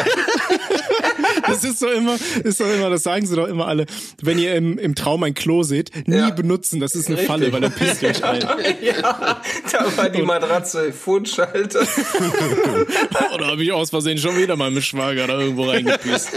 Das ist doch immer, ist doch immer, das sagen sie doch immer alle. Wenn ihr im, im Traum ein Klo seht, nie Ja. benutzen, das ist eine Richtig. Falle, weil dann pisst ihr euch ein. ja, da war die Matratze Fundschalter. Oder habe ich aus Versehen schon wieder mal mit Schwager da irgendwo reingepisst.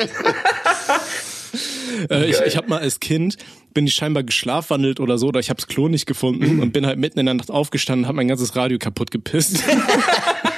äh, ich ich habe mal als Kind bin ich scheinbar geschlafwandelt oder so, oder ich habe das Klo nicht gefunden und bin halt mitten in der Nacht aufgestanden, habe mein ganzes Radio kaputt gepisst.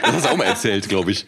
das hast du auch mal erzählt, glaube ich.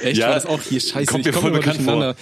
Echt, Ja, war das auch hier scheiße. kommt mir voll bekannt durcheinander.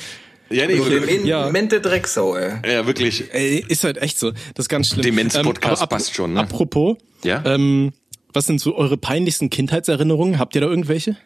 Ja, nee, Men Ja. Mente Drecksau, ey. ja, wirklich. Ey, ist halt echt so. Das ist ganz schlimm. Demenz-Podcast ap- passt schon, ne? Apropos, Ja? ähm, was sind so eure peinlichsten Kindheitserinnerungen? Habt ihr da irgendwelche?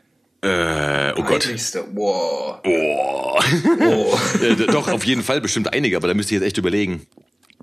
Äh, oh Gott. Peinlichste. Wow. Boah. Oh. Äh, doch, auf jeden Fall bestimmt einige, aber da müsst ihr jetzt echt überlegen.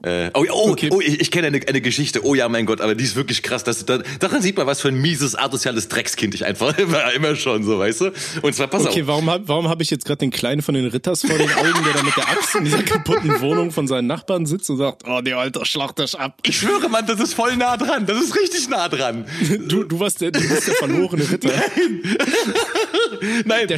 Äh, oh, oh, Okay. oh ich, ich kenne eine, eine Geschichte. Oh ja, mein Gott, aber die ist wirklich krass. Das, da, daran sieht man, was für ein mieses, asoziales Dreckskind ich einfach immer, immer schon so, weißt du? Und zwar, pass Okay, auf. warum hab, warum hab ich jetzt gerade den Kleinen von den Ritters vor den Augen, der da mit der Axt in dieser kaputten Wohnung von seinen Nachbarn sitzt und sagt, oh, der Alter, schlag dich ab. Ich schwöre, Mann, das ist voll nah dran. Das ist richtig nah dran. Du, du warst der, du bist der verlorene Ritter. Nein, Der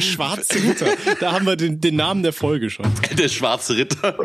schwarze Ritter. Da haben wir den, den Namen der Folge schon. Der schwarze Ritter.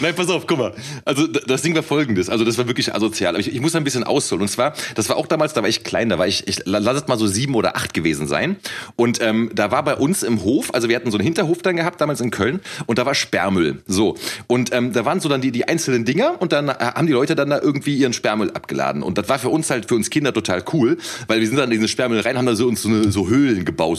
Nein, pass auf, guck mal. Also das Ding war folgendes. Also das war wirklich asozial. Aber ich, ich muss ein bisschen ausholen. Und zwar, das war auch damals, da war ich klein, da war ich, ich la- lass es mal so sieben oder acht gewesen sein. Und ähm, da war bei uns im Hof, also wir hatten so einen Hinterhof dann gehabt, damals in Köln, und da war Sperrmüll. So. Und ähm, da waren so dann die, die einzelnen Dinger und dann äh, haben die Leute dann da irgendwie ihren Sperrmüll abgeladen. Und das war für uns halt, für uns Kinder total cool, weil wir sind dann in diesen Sperrmüll rein, haben da so uns so, eine, so Höhlen gebaut,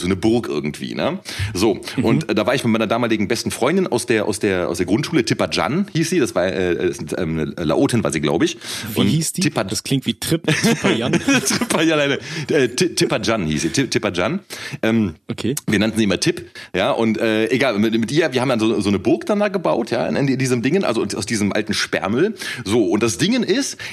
so eine Burg irgendwie, ne? So. Und äh, da war ich mit meiner damaligen besten Freundin aus der, aus der, aus der Grundschule, Tippa Jan hieß sie, das war äh, äh, ähm, Laotin war sie, glaube ich. Wie hieß die? Tippa, das klingt wie Trip, Tripper Jan. Tippa, ja, nein, äh, Ti- Tippa Jan hieß sie, Ti- Tippa Jan. Ähm, Okay. wir nannten sie immer Tipp, ja, und äh, egal, mit, mit ihr, wir haben dann so, so eine Burg dann da gebaut, ja, in diesem Dingen, also aus diesem alten Sperrmüll. So, und das Dingen ist,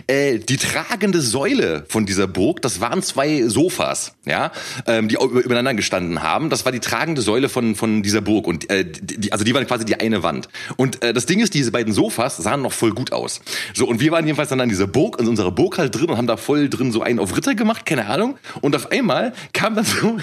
äh, die tragende Säule von dieser Burg, das waren zwei Sofas, ja, ähm, die übereinander gestanden haben. Das war die tragende Säule von, von dieser Burg. Und äh, die- also die waren quasi die eine Wand. Und äh, das Ding ist, diese beiden Sofas sahen noch voll gut aus. So, und wir waren jedenfalls dann an dieser Burg, in unserer Burg halt drin und haben da voll drin so einen auf Ritter gemacht, keine Ahnung. Und auf einmal kam dann so,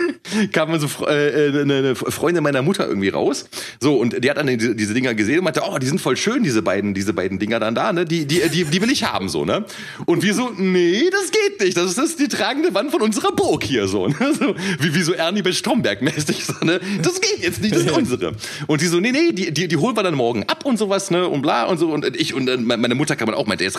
kam dann so Fre- äh, eine, eine Freundin meiner Mutter irgendwie raus. So, und die hat dann diese, diese Dinger gesehen und meinte, oh, die sind voll schön, diese beiden, diese beiden Dinger dann da, ne? Die, die, die, die will ich haben, so, ne? Und wir so, nee, das geht nicht. Das ist, das die tragende Wand von unserer Burg hier, so, ne? So, wie, wie so Ernie bei Stromberg mäßig, so, ne? Das geht jetzt nicht, das ist unsere. Und die so, nee, nee, die, die, die holen wir dann morgen ab und sowas, ne? Und bla und so. Und ich und meine Mutter kam dann auch, meinte, jetzt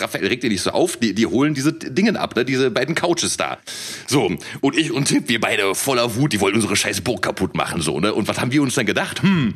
Raphael, reg dir nicht so auf, die, die holen diese Dinge ab, ne? Diese beiden Couches da. So, und ich und Tipp, wir beide voller Wut, die wollten unsere scheiß Burg kaputt machen, so, ne? Und was haben wir uns dann gedacht? Hm,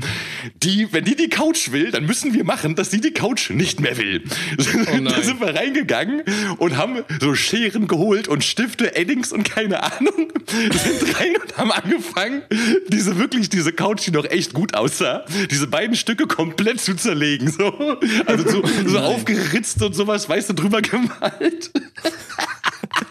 die, wenn die die Couch will, dann müssen wir machen, dass sie die Couch nicht mehr will. da sind wir reingegangen und haben so Scheren geholt und Stifte, Eddings und keine Ahnung, sind rein und haben angefangen, diese wirklich, diese Couch, die noch echt gut aussah, diese beiden Stücke komplett zu zerlegen, so. Also so, so aufgeritzt und sowas, weißt du, drüber gemalt.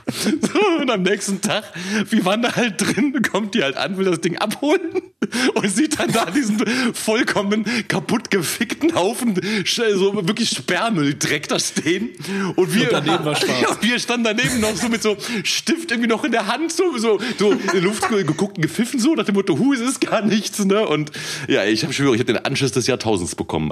So, und am nächsten Tag, wir waren da halt drin, kommt die halt an, will das Ding abholen und sieht dann da diesen vollkommen kaputt gefickten Haufen, so wirklich Sperrmülldreck da stehen. Und wir, Und. Ja, wir standen daneben noch so mit so Stift irgendwie noch in der Hand, so, so, so in die Luft ge- geguckt und gepfiffen, so nach dem Motto, hu, es ist gar nichts, ne? Und ja, ich habe schwöre, ich habe den Anschiss des Jahrtausends bekommen,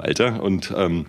Alter. Und ähm,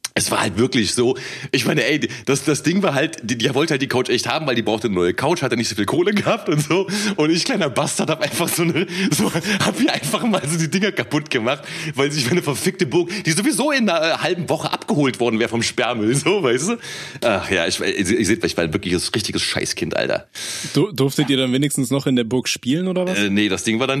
es war halt wirklich so, ich meine, ey, das, das Ding war halt, die, die wollte halt die Couch echt haben, weil die brauchte eine neue Couch, hatte nicht so viel Kohle gehabt und so. Und ich, kleiner Bastard, hab einfach so eine, so, hab hier einfach mal so die Dinger kaputt gemacht, weil sich meine verfickte Burg, die sowieso in einer äh, halben Woche abgeholt worden wäre vom Sperrmüll, so, weißt du? Ach ja, ich, ich, ich seht, ich war ein wirkliches, richtiges Scheißkind, Alter. Du, durftet ihr dann wenigstens noch in der Burg spielen oder was? Äh, nee, das Ding war dann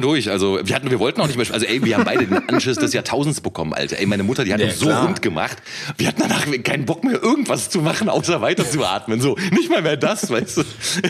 durch. Also wir hatten, wir wollten auch nicht mehr. Also ey, wir haben beide den Anschiss des Jahrtausends bekommen, Alter. Ey, meine Mutter, die hat Ja, uns so klar. rund gemacht. Wir hatten danach keinen Bock mehr, irgendwas zu machen, außer weiter zu atmen. So, nicht mal mehr das, weißt du.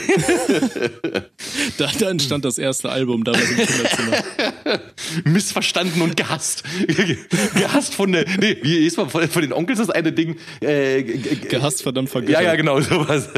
Da, da entstand das erste Album damals im Kinderzimmer. Missverstanden und gehasst. gehasst von der, nee, wie ist man, von, von den Onkels das eine Ding, äh, Gehasst, verdammt ja, vergöttert. ja, genau, sowas.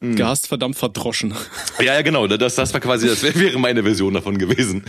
Gehasst, verdammt verdroschen. Ja, ja, genau, das, das war quasi, das wär- wäre meine Version davon gewesen.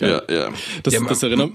Ja, ja. Das, Ja, das erinnert.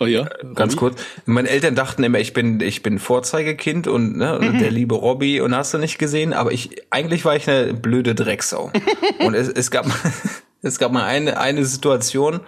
Oh ja. Ganz kurz. Meine Eltern dachten immer, ich bin, ich bin Vorzeigekind und ne, Mhm. der liebe Robby und hast du nicht gesehen, aber ich, eigentlich war ich eine blöde Drecksau. und es, es gab, es gab mal eine, eine Situation,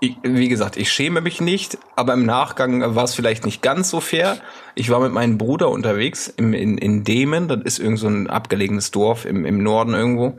ich, wie gesagt, ich schäme mich nicht, aber im Nachgang war es vielleicht nicht ganz so fair. Ich war mit meinem Bruder unterwegs im, in, in Demen, das ist irgend so ein abgelegenes Dorf im, im Norden irgendwo.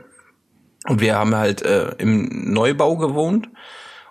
Und wir haben halt äh, im Neubau gewohnt.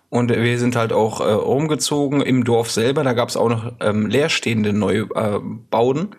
Und wir sind halt auch äh, umgezogen im Dorf selber. Da gab es auch noch ähm, leerstehende Neubauten.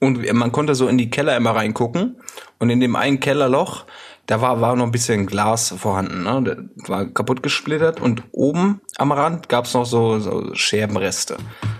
Und man konnte so in die Keller immer reingucken. Und in dem einen Kellerloch, da war, war noch ein bisschen Glas vorhanden. Ne? Das war kaputt gesplittert. Und oben am Rand gab es noch so, so Scherbenreste.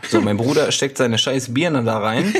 So, mein Bruder steckt seine scheiß Birne da rein.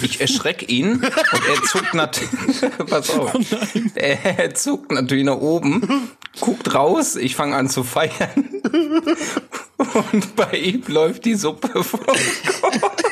Ich erschreck ihn und er zuckt natürlich, pass auf, er zuckt natürlich nach oben, guckt raus, ich fange an zu feiern und bei ihm läuft die Suppe vom Kopf.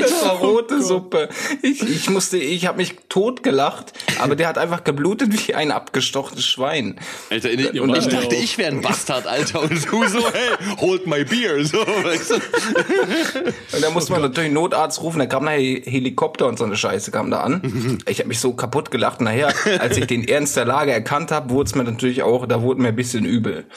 Das war rote Suppe. Ich, ich musste, ich habe mich totgelacht, aber der hat einfach geblutet wie ein abgestochenes Schwein. Alter, in, Ja, und war ich dachte, auch. ich wäre ein Bastard, Alter. Und du so, hey, hold my beer. So, weißt du? Und da musste man natürlich einen Notarzt rufen, da kam nachher Helikopter und so eine Scheiße kam da an. Ich habe mich so kaputt gelacht. Nachher, als ich den Ernst der Lage erkannt habe, wurde es mir natürlich auch, da wurde mir ein bisschen übel.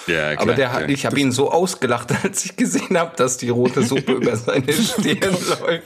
Ja, klar, Aber der hat, klar. ich habe ihn so ausgelacht, als ich gesehen habe, dass die rote Suppe über seine Stirn läuft.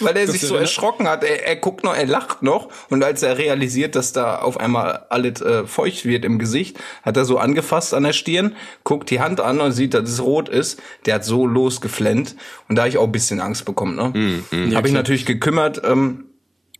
Weil er sich so erinnert- erschrocken hat. Er, er guckt noch, er lacht noch. Und als er realisiert, dass da auf einmal alles äh, feucht wird im Gesicht, hat er so angefasst an der Stirn, guckt die Hand an und sieht, dass es rot ist. Der hat so losgeflennt. Und da habe ich auch ein bisschen Angst bekommen. Ne? Mm, habe ich natürlich gekümmert, ähm,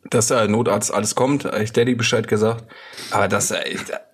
dass der Notarzt alles kommt. Ich Daddy Bescheid gesagt. Aber das, äh,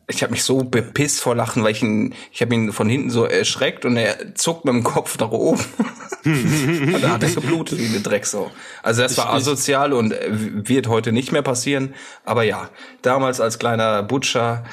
ich habe mich so bepisst vor Lachen, weil ich ihn, ich habe ihn von hinten so erschreckt und er zuckt mit dem Kopf nach oben. und da hat er geblutet wie eine Drecksau. Also das war asozial und wird heute nicht mehr passieren. Aber ja, damals als kleiner Butcher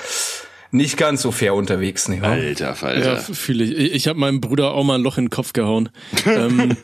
nicht ganz so fair unterwegs, nicht wahr? Alter, Ja, Falter. fühle ich. Ich, ich habe meinem Bruder auch mal ein Loch in den Kopf gehauen. ähm,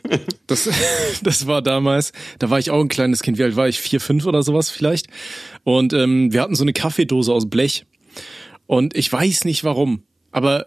das, das war damals, da war ich auch ein kleines Kind. Wie alt war ich? Vier, fünf oder sowas vielleicht. Und ähm, wir hatten so eine Kaffeedose aus Blech. Und ich weiß nicht warum, aber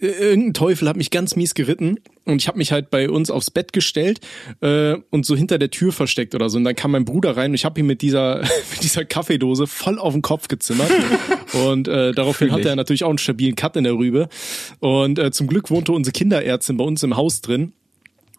äh, irgendein Teufel hat mich ganz mies geritten und ich habe mich halt bei uns aufs Bett gestellt äh, und so hinter der Tür versteckt oder so. Und dann kam mein Bruder rein und ich habe ihn mit dieser mit dieser Kaffeedose voll auf den Kopf gezimmert. und äh, daraufhin hatte er natürlich auch einen stabilen Cut in der Rübe. Und äh, zum Glück wohnte unsere Kinderärztin bei uns im Haus drin.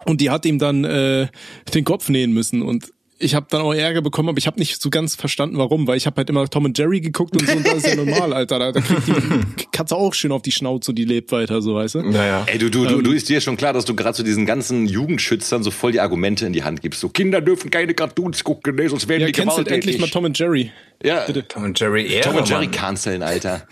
Und die hat ihm dann äh, den Kopf nähen müssen und ich habe dann auch Ärger bekommen, aber ich habe nicht so ganz verstanden, warum, weil ich habe halt immer Tom und Jerry geguckt und so und das ist ja normal, Alter. Da, da kriegt die Katze auch schön auf die Schnauze und die lebt weiter, so weißt du. Naja. Ey, du, du, du, du ist dir schon klar, dass du gerade zu diesen ganzen Jugendschützern so voll die Argumente in die Hand gibst. So, Kinder dürfen keine Cartoons gucken, nee, sonst werden Ja, die cancelt endlich mal gewalttätig. Tom und Jerry. Ja, Tom und Jerry Ehre, Tom und Jerry canceln, Alter.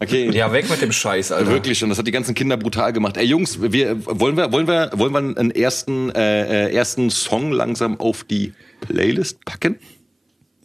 Okay. Ja, weg mit dem Scheiß, Alter. Wirklich, und das hat die ganzen Kinder brutal gemacht. Ey Jungs, wir wollen wir wollen wir wollen wir einen ersten äh, äh, ersten Song langsam auf die Playlist packen?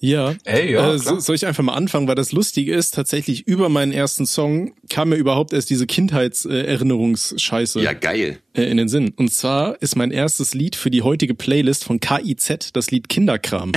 Ja. Ey, ja, äh, so, soll ich einfach mal anfangen, weil das Lustige ist, tatsächlich über meinen ersten Song kam mir überhaupt erst diese Kindheitserinnerungsscheiße Ja, geil. äh, in den Sinn. Und zwar ist mein erstes Lied für die heutige Playlist von KIZ das Lied Kinderkram.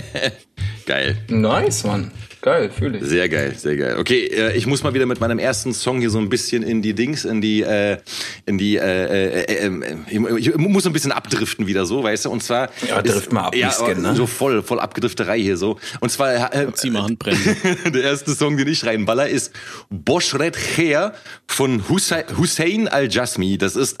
Geil. Nice, Mann. Geil, fühle ich. Sehr geil, sehr geil. Okay, äh, ich muss mal wieder mit meinem ersten Song hier so ein bisschen in die Dings, in die, äh, in die, äh, äh, äh, äh, ich muss so ein bisschen abdriften wieder so, weißt du? Und zwar Ja, drift mal ab, ja, bisschen, ne? so voll, voll Abgedrifterei hier so. Und zwar äh, Zieh mal Handbremse. der erste Song, den ich reinballer, ist Boshret Kher von Hussein, Hussein Al-Jasmi. Das ist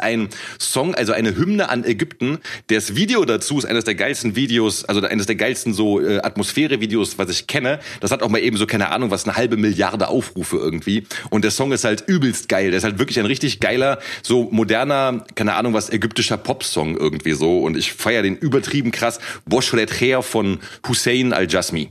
ein Song, also eine Hymne an Ägypten. Das Video dazu ist eines der geilsten Videos, also eines der geilsten so äh, Atmosphäre-Videos, was ich kenne. Das hat auch mal eben so, keine Ahnung, was, eine halbe Milliarde Aufrufe irgendwie. Und der Song ist halt übelst geil. Der ist halt wirklich ein richtig geiler, so moderner, keine Ahnung, was ägyptischer Popsong irgendwie so. Und ich feier den übertrieben krass. Boshret Kher von Hussein Al-Jasmi.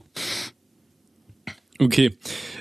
Okay.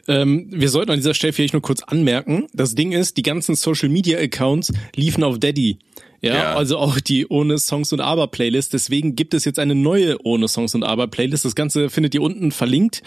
Ähm, wir sollten an dieser Stelle vielleicht nur kurz anmerken. Das Ding ist, die ganzen Social Media Accounts liefen auf Daddy. Ja, Ja. also auch die ohne Songs und Aber Playlist. Deswegen gibt es jetzt eine neue ohne Songs und Aber Playlist. Das Ganze findet ihr unten verlinkt.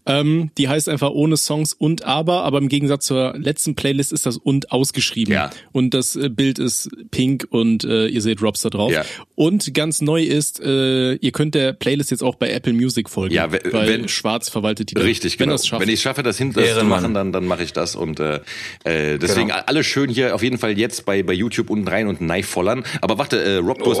Ähm, die heißt einfach ohne Songs und Aber, aber im Gegensatz zur letzten Playlist ist das und ausgeschrieben. Ja. Und das äh, Bild ist pink und äh, ihr seht Robs da drauf. Ja. Und ganz neu ist, äh, ihr könnt der Playlist jetzt auch bei Apple Music folgen. Ja, we- weil wenn- Schwarz verwaltet die. Richtig, wenn genau. das schafft. Wenn ich es schaffe, das hinter das zu machen, dann, dann mache ich das. Und äh, äh, deswegen Genau. alle schön hier auf jeden Fall jetzt bei, bei YouTube unten rein und Knife vollern. Aber warte, äh, Rob, du hast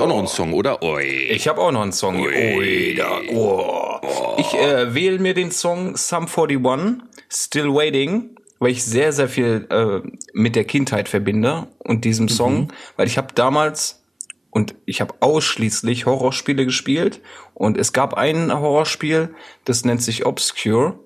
auch noch einen Song, oder? Oi. Ich habe auch noch einen Song. Ui, da, oh. Ich äh, wähle mir den Song Sum 41, Still Waiting, weil ich sehr, sehr viel äh, mit der Kindheit verbinde und diesem Song, weil ich habe damals und ich habe ausschließlich Horrorspiele gespielt und es gab ein Horrorspiel, das nennt sich Obscure.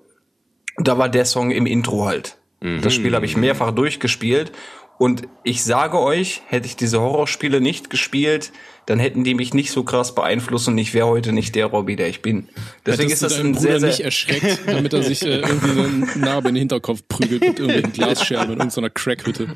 Da war der Song im Intro halt. Das Spiel habe ich mehrfach durchgespielt und ich sage euch, hätte ich diese Horrorspiele nicht gespielt, dann hätten die mich nicht so krass beeinflusst und ich wäre heute nicht der Robby, der ich bin. Deswegen Hättest ist das du deinen ein sehr, Bruder sehr nicht erschreckt, damit er sich äh, irgendwie so eine Narbe in den Hinterkopf prügelt mit irgendwelchen Glasscherben in irgendeiner Crackhütte.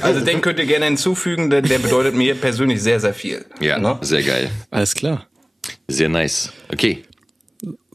Also den könnt ihr gerne hinzufügen, der, der bedeutet mir persönlich sehr, sehr viel. Ja, Ne? sehr geil. Alles klar. Sehr nice. Okay.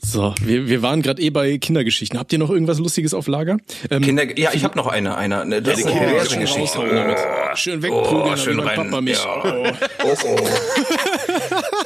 So, wir, wir waren gerade eh bei Kindergeschichten. Habt ihr noch irgendwas Lustiges auf Lager? Ähm, Kinder, ja, ich habe noch eine, eine, eine das ist eine schön Kindergeschichte. damit. Schön wegprügeln, Oh, schön rein. Papa mich. Ja. Oh. Oh, oh.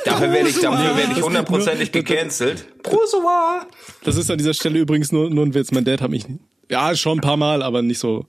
Dafür werde ich, dafür werde ich hundertprozentig gecancelt. Prosua! Das ist an dieser Stelle übrigens nur, nur ein Witz. Mein Dad hat mich, ja, schon ein paar Mal, aber nicht so,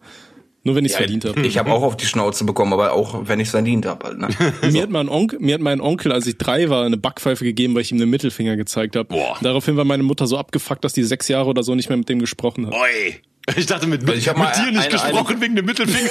nur wenn ich es verdient habe. Ich habe auch auf die Schnauze bekommen, aber auch wenn ich es verdient habe. Halt, ne? Mir hat, mein Onkel, mir hat mein Onkel, als ich drei war, eine Backpfeife gegeben, weil ich ihm den Mittelfinger gezeigt habe. Boah. Daraufhin war meine Mutter so abgefuckt, dass die sechs Jahre oder so nicht mehr mit dem gesprochen hat. Oi. Ich dachte mit, mit, Ich hab mal mit dir nicht eine- gesprochen wegen dem Mittelfinger.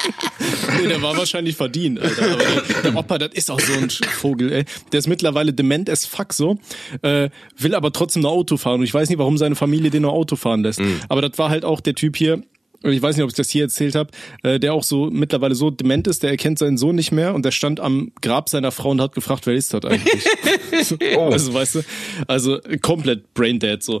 Nee, der war wahrscheinlich verdient, Alter. Aber der, der Opa, das ist auch so ein Vogel, ey. Der ist mittlerweile dement as fuck so, äh, will aber trotzdem noch Auto fahren. Und ich weiß nicht, warum seine Familie den noch Auto fahren lässt. Aber das war halt auch der Typ hier, und ich weiß nicht, ob ich das hier erzählt habe, äh, der auch so mittlerweile so dement ist, der erkennt seinen Sohn nicht mehr und der stand am Grab seiner Frau und hat gefragt, wer ist das eigentlich? Also, weißt du, also komplett braindead so.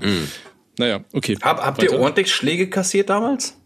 Naja, okay. Hab, habt ihr ordentlich Schläge kassiert damals?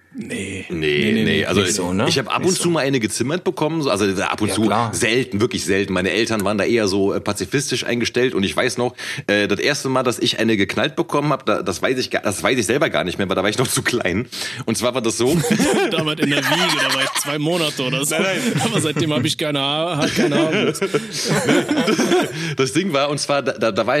Nee. Nee, nee, also nicht so, ne? ich habe ab und zu so. mal eine gezimmert bekommen, so, also ab und Ja, zu klar. selten, wirklich selten. Meine Eltern waren da eher so äh, pazifistisch eingestellt und ich weiß noch, äh, das erste Mal, dass ich eine geknallt bekommen habe, da, das weiß ich, gar- das weiß ich selber gar nicht mehr, weil da war ich noch zu klein. Und zwar war das so, Damals in der Wiege, da war ich zwei Monate oder so. Aber seitdem habe ich keine Haare, keine Haare. das Ding war, und zwar, da, da, da war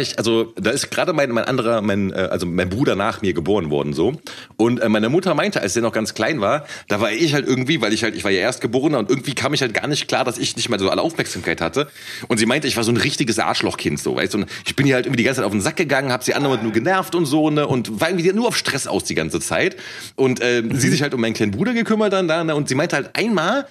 ich, also da ist gerade mein, mein anderer, mein, äh, also mein Bruder nach mir geboren worden so. Und äh, meine Mutter meinte, als der noch ganz klein war, da war ich halt irgendwie, weil ich halt, ich war ja Erstgeborener und irgendwie kam ich halt gar nicht klar, dass ich nicht mal so alle Aufmerksamkeit hatte. Und sie meinte, ich war so ein richtiges Arschlochkind, so, weißt du. Und ich bin ihr halt irgendwie die ganze Zeit auf den Sack gegangen, hab sie andauernd nur genervt und so, ne, und war irgendwie nur auf Stress aus die ganze Zeit. Und äh, sie sich halt um meinen kleinen Bruder gekümmert dann da, ne, und sie meinte halt einmal,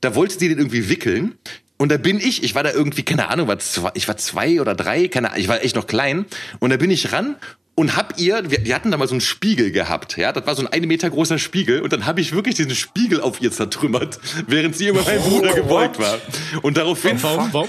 da wollte sie den irgendwie wickeln. Und da bin ich, ich war da irgendwie, keine Ahnung, war zwei, ich war zwei oder drei, keine Ahnung, ich war echt noch klein. Und da bin ich ran und hab ihr, wir, wir hatten da mal so einen Spiegel gehabt, ja, das war so ein eine Meter großer Spiegel und dann habe ich wirklich diesen Spiegel auf ihr zertrümmert, während sie über meinen Bruder gebeugt war. Und daraufhin, Warum, warum?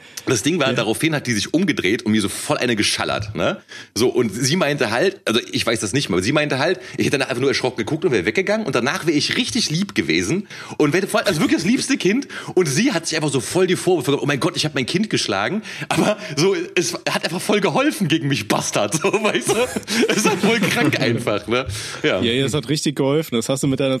das Ding war, daraufhin hat die sich umgedreht und mir so voll eine geschallert, ne? So, und sie meinte halt, also ich weiß das nicht mal, aber sie meinte halt, ich hätte dann einfach nur erschrocken geguckt und wäre weggegangen und danach wäre ich richtig lieb gewesen und wäre voll, also wirklich das liebste Kind und sie hat sich einfach so voll die Vorwürfe gemacht, oh mein Gott, ich habe mein Kind geschlagen, aber so, es hat einfach voll geholfen gegen mich, Bastard, so, weißt du? Es ist halt voll krank einfach, ne? Ja. Ja, das hat richtig geholfen. Das hast du mit deiner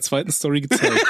zweiten Story gezeigt.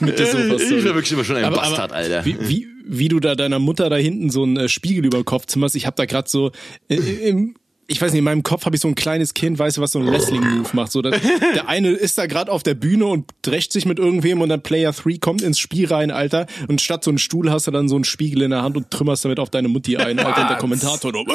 mit der ich Sofa-Story. war wirklich immer schon ein Aber- Bastard, aber Alter. Wie, wie, wie du da deiner Mutter da hinten so einen äh, Spiegel über den Kopf zimmerst. Ich habe da gerade so äh, im ich weiß nicht, in meinem Kopf habe ich so ein kleines Kind, weißt du, was so ein Wrestling-Move macht. So, der, der eine ist da gerade auf der Bühne und drescht sich mit irgendwem und dann Player 3 kommt ins Spiel rein, Alter. Und statt so einen Stuhl hast du dann so einen Spiegel in der Hand und trümmerst damit auf deine Mutti ein, Alter. Und der Kommentator nur,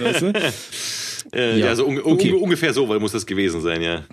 weißt du? Äh, ja, so un Okay. unge- ungefähr so weil muss das gewesen sein, ja.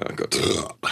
Oh Gott.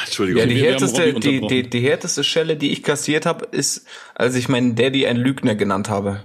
Entschuldigung. Ja, die wir härteste, die, die, die härteste Schelle, die ich kassiert habe, ist, als ich meinen Daddy einen Lügner genannt habe.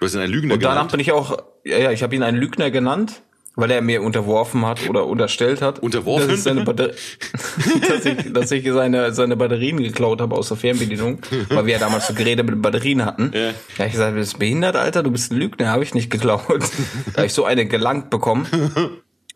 Du hast ihn ein Lügner Und danach genannt. bin ich auch, ja, ja, ich habe ihn einen Lügner genannt. weil er mir unterworfen hat oder unterstellt hat. Unterworfen? Dass ich, seine Batter dass ich, dass ich seine, seine Batterien geklaut habe aus der Fernbedienung, weil wir ja damals so Geräte mit Batterien hatten. Ja. Da ich gesagt, du bist behindert, Alter, du bist ein Lügner, habe ich nicht geklaut. da habe ich so eine gelangt bekommen.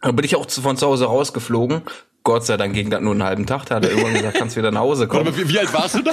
Da bin ich auch von zu Hause rausgeflogen. Gott sei Dank ging das nur einen halben Tag. Da hat er irgendwann gesagt, kannst wieder nach Hause kommen. Mal, wie, wie alt warst du da?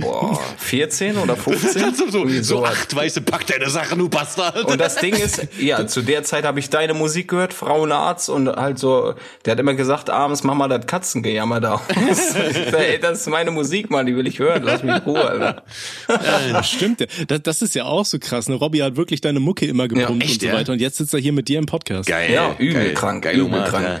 Boah, 14 oder 15? so, so, acht weiße Pack deine Sachen, du Bastard. Und das Ding ist, ja, zu der Zeit habe ich deine Musik gehört, Frauenarzt, und halt so, der hat immer gesagt, abends mach mal das Katzengejammer da aus. Ey, das ist meine Musik, Mann, die will ich hören, lass mich in Ruhe, Alter. Das stimmt. ja. Das, das ist ja auch so krass. Ne? Robbie hat wirklich deine Mucke immer gepumpt echt, und so ja? weiter. Und jetzt sitzt er hier mit dir im Podcast. Geil. Ja, übel geil, krank, Geil, übel krank, ja.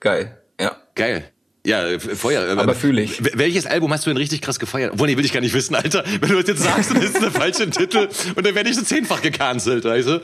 geil, ja. Geil. Ja, äh, Feuer. Aber fühl ich. Welches Album hast du denn richtig krass gefeiert? Obwohl, nee, will ich gar nicht wissen, Alter. Wenn du das jetzt sagst, dann ist es der falsche Titel und dann werde ich so zehnfach gecancelt, weißt du?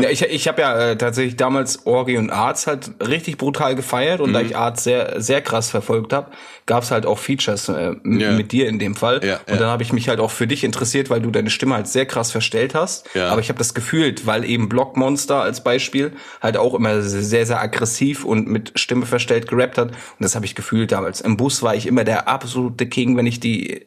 Ja, ich ich habe ja äh, tatsächlich damals Orgi und Arts halt richtig brutal gefeiert und da Mhm. ich Arts sehr sehr krass verfolgt habe, gab's halt auch Features äh, Ja. mit dir in dem Fall Ja, und ja. dann habe ich mich halt auch für dich interessiert, weil du deine Stimme halt sehr krass verstellt hast, aber ich habe das gefühlt, weil eben Blockmonster als Beispiel halt auch immer sehr sehr aggressiv und mit Stimme verstellt gerappt hat und das habe ich gefühlt damals. Im Bus war ich immer der absolute King, wenn ich die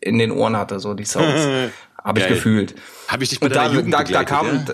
in den Ohren hatte, so die Sounds. Habe ich gefühlt. Hab ich dich bei Und da, Jugend da, da kam, ja?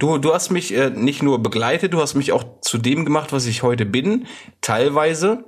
Du, du hast mich äh, nicht nur begleitet, du hast mich auch zu dem gemacht, was ich heute bin. Teilweise,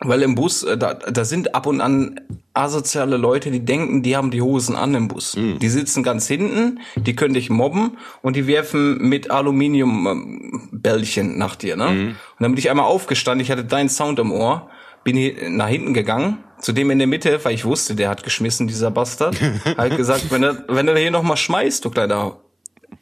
weil im Bus, äh, da, da sind ab und an asoziale Leute, die denken, die haben die Hosen an im Bus. Hm. Die sitzen ganz hinten, die können dich mobben und die werfen mit Aluminiumbällchen nach dir. Ne? Hm. Und dann bin ich einmal aufgestanden, ich hatte deinen Sound im Ohr, bin nach hinten gegangen, zu dem in der Mitte, weil ich wusste, der hat geschmissen, dieser Bastard. halt gesagt, wenn er, wenn er hier noch mal schmeißt, du kleiner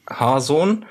Haarsohn,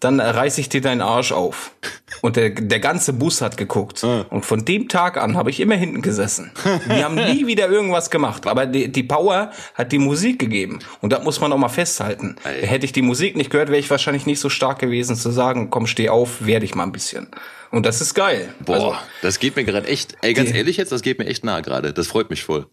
dann reiß ich dir deinen Arsch auf. Und der, der ganze Bus hat geguckt. Und von dem Tag an habe ich immer hinten gesessen. Die haben nie wieder irgendwas gemacht. Aber die, die Power hat die Musik gegeben. Und das muss man auch mal festhalten. Hätte ich die Musik nicht gehört, wäre ich wahrscheinlich nicht so stark gewesen zu sagen, komm, steh auf, werde ich mal ein bisschen. Und das ist geil. Boah, Also, das geht mir gerade echt, ey, ganz Die- ehrlich jetzt, das geht mir echt nahe gerade. Das freut mich voll.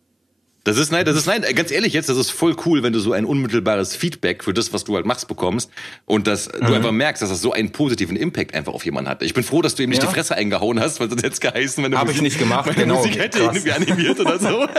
Das ist, nein, das ist, nein, ganz ehrlich jetzt, das ist voll cool, wenn du so ein unmittelbares Feedback für das, was du halt machst, bekommst und dass Mhm. du einfach merkst, dass das so einen positiven Impact einfach auf jemanden hat. Ich bin froh, dass du ihm nicht Ja. die Fresse eingehauen hast, weil sonst hätte es geheißen, wenn du Hab Musik, ich nicht gemacht, meine genau, Musik hätte krass. irgendwie animiert oder so.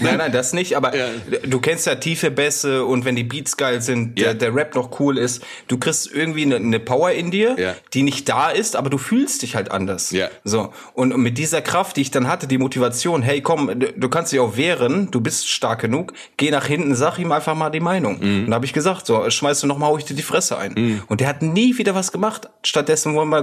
Nein, nein, das nicht, aber Ja. du kennst ja tiefe Bässe und wenn die Beats geil sind, Ja. der, der Rap noch cool ist, du kriegst irgendwie eine, eine Power in dir, Ja. die nicht da ist, aber du fühlst dich halt anders. Ja. So. Und mit dieser Kraft, die ich dann hatte, die Motivation, hey komm, du, kannst dich auch wehren, du bist stark genug, geh nach hinten, sag ihm einfach mal die Meinung. Mhm. Und da habe ich gesagt, so, schmeißt du noch mal, hau ich dir die Fresse ein. Und der hat nie wieder was gemacht. Stattdessen waren wir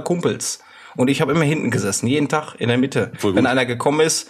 Kumpels. Und ich habe immer hinten gesessen, jeden Tag in der Mitte. Wenn einer gekommen ist,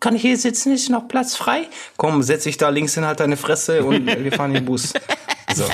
kann ich hier sitzen? Ist noch Platz frei? Komm, setz dich da links hin, halt deine Fresse und wir fahren den Bus. So.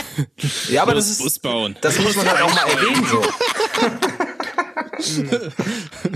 Ja, aber Bus- das ist, Bus bauen. das muss man halt auch mal erwähnen, so.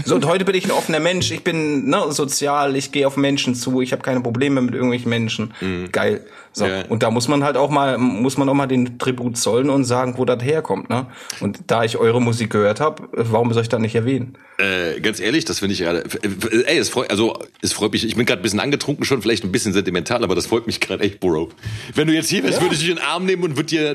So, und heute bin ich ein offener Mensch. Ich bin ne, sozial, ich gehe auf Menschen zu, ich habe keine Probleme mit irgendwelchen Menschen. Geil. So. Ja. Und da muss man halt auch mal, muss man auch mal den Tribut zollen und sagen, wo das herkommt. Ne? Und da ich eure Musik gehört habe, warum soll ich das nicht erwähnen? Äh, ganz ehrlich, das finde ich gerade. äh, Ey, es freut, also es freut mich. Ich bin gerade ein bisschen angetrunken schon, vielleicht ein bisschen sentimental, aber das freut mich gerade echt, Bro. Wenn du jetzt hier wärst, würde ich dich in den Arm nehmen und würde dir,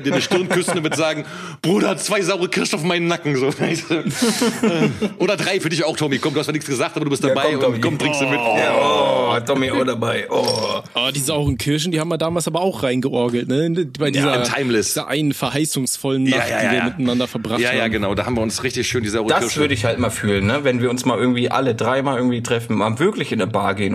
dir eine Stirn küssen und würde sagen, Bruder, zwei saure Kirschen auf meinen Nacken. So. Oder drei für dich auch, Tommy. Komm, du hast zwar nichts gesagt, aber du bist dabei komm, Tommy. und komm, trinkst du mit. Oh, Tommy auch dabei. Oh. Oh, die sauren Kirschen, die haben wir damals aber auch reingeorgelt, ne? Bei dieser, im Timeless. dieser einen verheißungsvollen Ja, Nacht, ja, die ja, wir ja. miteinander verbracht Ja, haben. ja, genau. Da haben wir uns richtig schön die saure Das würde ich halt mal fühlen, ne? wenn wir uns mal irgendwie alle dreimal irgendwie treffen, mal wirklich in eine Bar gehen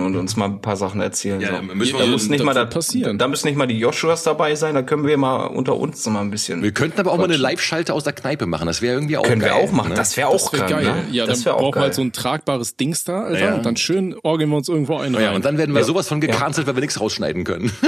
und uns mal ein paar Sachen erzählen. Ja, so. müssen wir da so- muss nicht mal da, passieren. Da müssen nicht mal die Joshuas dabei sein, da können wir mal unter uns mal ein bisschen. wir könnten aber auch mal eine Live-Schalte aus der Kneipe machen. Das wäre irgendwie auch können geil. wir auch machen. Ne? Das wäre auch Das wäre krank, geil. Ne? Ja, das dann wäre auch brauchen wir halt so ein tragbares Dings da, Alter. Ja. Und dann schön orgeln wir uns irgendwo ein. ja, und dann werden wir Ja. sowas von gecancelt, weil wir nichts rausschneiden können.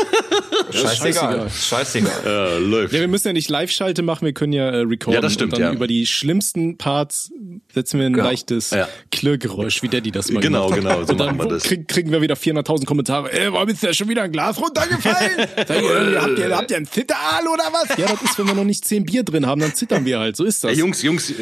Scheißegal. Scheißegal. äh, läuft. Ja, wir müssen ja nicht Live-Schalte machen, wir können ja äh, recorden. Ja, das stimmt, Und dann ja. über die schlimmsten Parts setzen wir ein leichtes Ja. Klirrgeräusch, wie der die das mal Genau, gemacht hat. genau, so Und dann machen wir das. Krieg, kriegen wir wieder 400.000 Kommentare. Ey, warum ist da schon wieder ein Glas runtergefallen? Sag äh, habt, ihr, habt ihr ein Zitteral oder was? Ja, das ist, wenn wir noch nicht 10 Bier drin haben, dann zittern wir halt. So ist das. Ey, Jungs, Jungs.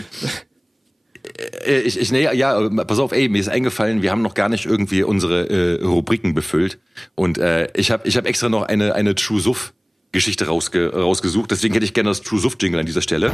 Äh, Ich, ich, nee, ja, äh, pass auf, ey, mir ist eingefallen, wir haben noch gar nicht irgendwie unsere äh, Rubriken befüllt. Und äh, ich habe ich hab extra noch eine, eine True Suff Geschichte rausge rausgesucht. Deswegen hätte ich gerne das True Suff Jingle an dieser Stelle.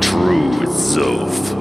True Suff.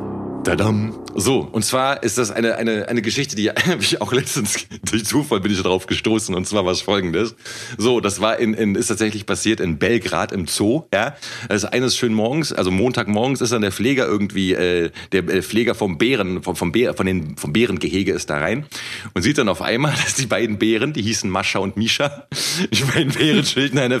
Tadam. So, und zwar ist das eine, eine, eine Geschichte, die ich auch letztens durch Zufall bin ich darauf gestoßen. Und zwar was folgendes. So, das war in, in, ist tatsächlich passiert in Belgrad im Zoo. Ja, also eines schönen Morgens, also Montagmorgens ist dann der Pfleger irgendwie, äh, der äh, Pfleger vom Bären, vom, vom, Bär, von den, vom Bärengehege ist da rein und sieht dann auf einmal, dass die beiden Bären, die hießen Mascha und Misha, die beiden Bären schilden eine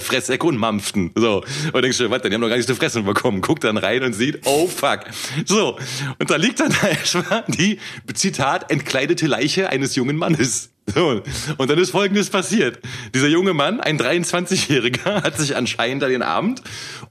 Fressecke und mampften. So, und denkst du, denn? die haben noch gar nicht zu fressen bekommen. Guckt dann rein und sieht, oh fuck. So, und da liegt dann erstmal die, Zitat, entkleidete Leiche eines jungen Mannes. So. Und dann ist Folgendes passiert. Dieser junge Mann, ein 23-Jähriger, hat sich anscheinend an den Abend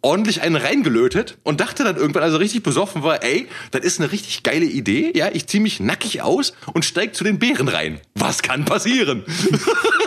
ordentlich einen reingelötet und dachte dann irgendwann, also richtig besoffen war, ey, das ist eine richtig geile Idee, ja, ich zieh mich nackig aus und steig zu den Bären rein. Was kann passieren?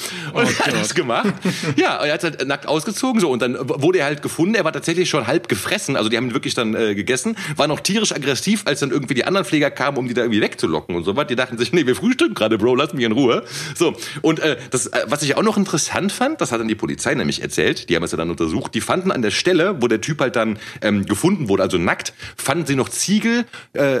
Und er hat das gemacht. Ja, er hat halt nackt ausgezogen so und dann wurde er halt gefunden. Er war tatsächlich schon halb gefressen, also die haben ihn wirklich dann äh, gegessen. War noch tierisch aggressiv, als dann irgendwie die anderen Pfleger kamen, um die da irgendwie wegzulocken und so was. Die dachten sich, nee, wir frühstücken gerade, Bro, lass mich in Ruhe. So und äh, das, äh, was ich auch noch interessant fand, das hat dann die Polizei nämlich erzählt. Die haben es ja dann untersucht. Die fanden an der Stelle, wo der Typ halt dann ähm, gefunden wurde, also nackt, fanden sie noch Ziegel, äh,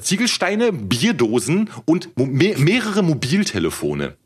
Ziegelsteine, Bierdosen und mo me mehrere Mobiltelefone.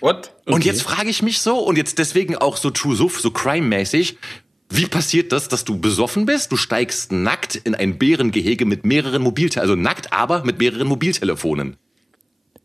What? Und jetzt frage ich mich so, und jetzt deswegen auch so True Suff, so Crime-mäßig, wie passiert das, dass du besoffen bist? Du steigst nackt in ein Bärengehege mit mehreren Mobiltelefonen, also nackt, aber mit mehreren Mobiltelefonen.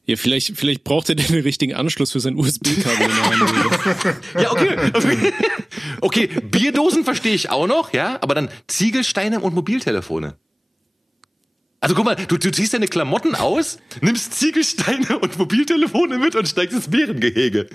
Ja, vielleicht, vielleicht braucht er den richtigen Anschluss für sein USB-Kabel. in der Hand. Ja, okay. Okay, okay Bierdosen verstehe ich auch noch, ja, aber dann Ziegelsteine und Mobiltelefone. Also guck mal, du, du ziehst deine Klamotten aus, nimmst Ziegelsteine und Mobiltelefone mit und steigst ins Bärengehege.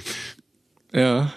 ja.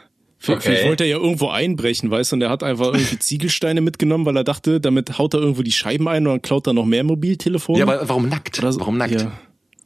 Okay. Vielleicht wollte er ja irgendwo einbrechen, weißt du, und er hat einfach irgendwie Ziegelsteine mitgenommen, weil er dachte, damit haut er irgendwo die Scheiben ein und dann klaut er noch mehr Mobiltelefone. Ja, aber warum nackt? So. Warum nackt? Ja.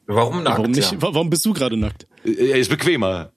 Warum nackt? Warum nicht? Ja. Wa- Warum bist du gerade nackt? Er ist bequemer.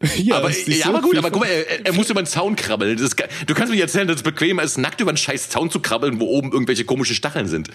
Ja, aber, ja, so aber gut, aber guck mal, er, er muss über den Zaun krabbeln. Das du kannst mir erzählen, dass es bequemer ist, nackt über einen scheiß Zaun zu krabbeln, wo oben irgendwelche komischen Stacheln sind.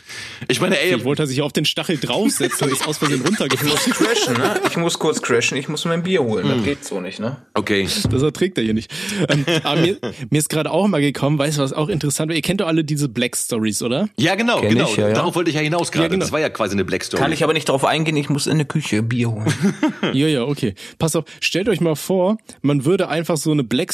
Ich meine, ey, Vielleicht wollte er sich auf den Stachel draufsetzen und ist aus Versehen runtergefallen. Crashen, ne? Ich muss kurz crashen, ich muss mir ein Bier holen. Hm. Das geht so nicht, ne? okay. Das erträgt er hier nicht. Ähm, aber mir, mir ist gerade auch mal gekommen, weißt du, was auch interessant war? Ihr kennt doch alle diese Black Stories, oder? Ja, genau, Kenn genau. ich, ja, ja. Darauf wollte ich ja hinaus gerade. Ja, genau. Das war ja quasi eine Black Story. Kann ich aber nicht drauf eingehen, ich muss in der Küche Bier holen. Ja, ja, okay. Pass auf, stellt euch mal vor, man würde einfach so eine Black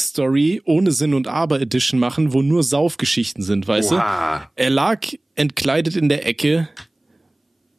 Story ohne Sinn und Aber Edition machen, wo nur Saufgeschichten sind, weißt Oha. du? Er lag entkleidet in der Ecke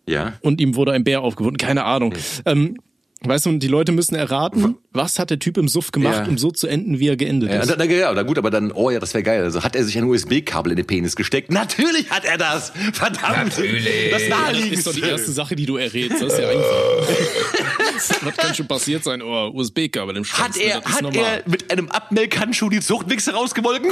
ja. und ihm wurde ein Bär aufgebunden, keine Ahnung. Ähm, weißt du, und die Leute müssen erraten, was hat der Typ im Suff gemacht, Ja. um so zu enden, wie er geendet Ja, ist. na, na, ja, na gut, aber dann, oh ja, das wäre geil. Also hat er sich ein USB-Kabel in den Penis gesteckt? Natürlich hat er das! Verdammt! Natürlich. Das Das naheliegendste. ist doch die erste Sache, die du errätst. Das ist ja einfach. Was kann schon passiert sein? Oh, USB-Kabel im Schwanz. Hat er, ist hat normal. er mit einem Abmelkhandschuh die Zuchtwichse rausgewolken?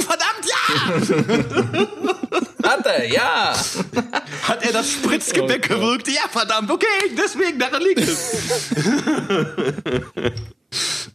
Verdammt, ja! Hat er, ja! Hat er das Spritzgebäck Oh gewirkt? Ja, verdammt, okay, deswegen, daran liegt es.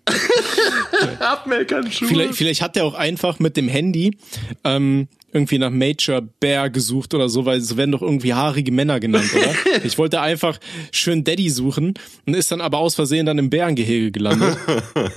Abmelkhandschuh. Vielleicht, vielleicht hat er auch einfach mit dem Handy ähm, irgendwie nach Major Bear gesucht oder so, weil so werden doch irgendwie haarige Männer genannt, oder? Ich wollte einfach schön Daddy suchen und ist dann aber aus Versehen dann im Bärengehege gelandet.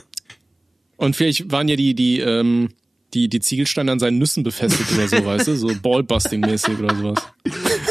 Und vielleicht waren ja die, die, ähm, die, die Ziegelsteine an seinen Nüssen befestigt oder so, weißt du? So Ballbusting-mäßig oder sowas.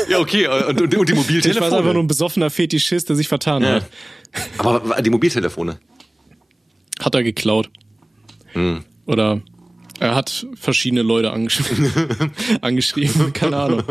Ja, okay, und, und, und die Ich war einfach nur Mobiltelefone. ein besoffener Fetischist, der sich vertan Ja. hat. Aber die Mobiltelefone. Hat er geklaut. Hm. Oder er hat verschiedene Leute angesch angeschrieben, keine Ahnung.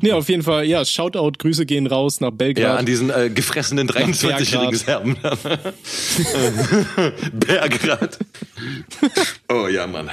Nee, auf jeden Fall, ja, Shoutout, Grüße gehen raus nach Ja, Belgrad. an diesen äh, gefressenen 23-jährigen Serben. Bergrad. Oh ja, Mann.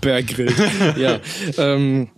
Berggrill. ja. Ähm,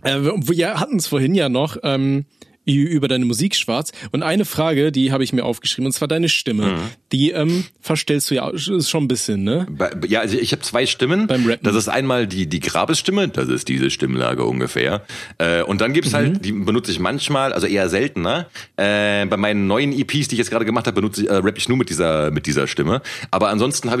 äh, wir hatten es vorhin ja noch ähm, über deine Musik schwarz und eine Frage, die habe ich mir aufgeschrieben und zwar deine Stimme. Mhm. Die ähm, verstellst du ja ist schon ein bisschen, ne? Ja, also ich habe zwei Stimmen. Beim Rappen. Das ist einmal die die Grabesstimme, das ist diese Stimmlage ungefähr. Äh, und dann gibt's Mhm. halt, die benutze ich manchmal, also eher seltener. Äh, bei meinen neuen EPs, die ich jetzt gerade gemacht habe, benutze ich, äh, rapp ich nur mit dieser mit dieser Stimme. Aber ansonsten habe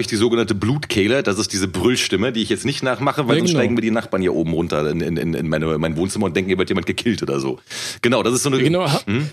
ich die sogenannte Blutkehle, das ist diese Brüllstimme, die ich jetzt nicht nachmache, weil Ja, sonst genau. steigen mir die Nachbarn hier oben runter in, in, in, in meine, mein Wohnzimmer und denken, hier wird jemand gekillt oder so. Genau, das ist so eine. Genau. Ha, Hm?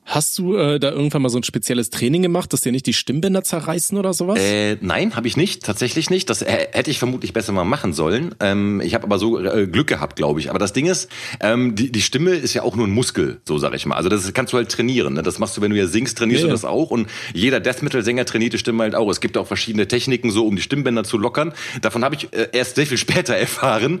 Ha, Hast du äh, da irgendwann mal so ein spezielles Training gemacht, dass dir nicht die Stimmbänder zerreißen oder sowas? Äh, nein, habe ich nicht, tatsächlich nicht. Das äh, hätte ich vermutlich besser mal machen sollen. Ähm, ich habe aber so äh, Glück gehabt, glaube ich. Aber das Ding ist, ähm, die, die Stimme ist ja auch nur ein Muskel, so sage ich mal. Also das kannst du halt trainieren. Ne? Das machst du, wenn du ja singst, trainierst Ja, du das auch. Und jeder Death Metal-Sänger trainiert die Stimme halt auch. Es gibt auch verschiedene Techniken, so um die Stimmbänder zu lockern. Davon habe ich äh, erst sehr viel später erfahren.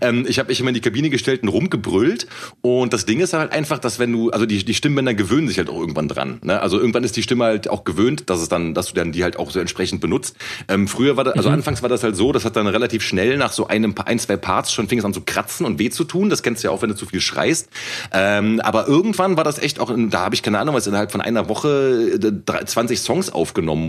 Ähm, ich habe mich immer in die Kabine gestellt und rumgebrüllt. Und das Ding ist halt einfach, dass wenn du, also die, die Stimmbänder gewöhnen sich halt auch irgendwann dran. Ne? Also irgendwann ist die Stimme halt auch gewöhnt, dass es dann, dass du dann die halt auch so entsprechend benutzt. Ähm, früher war das, also anfangs war das halt so, das hat dann relativ schnell nach so einem, ein, zwei Parts schon fing es an zu kratzen und weh zu tun. Das kennst du ja auch, wenn du zu viel schreist. Ähm, aber irgendwann war das echt auch, da habe ich keine Ahnung, was innerhalb von einer Woche äh, drei- 20 Songs aufgenommen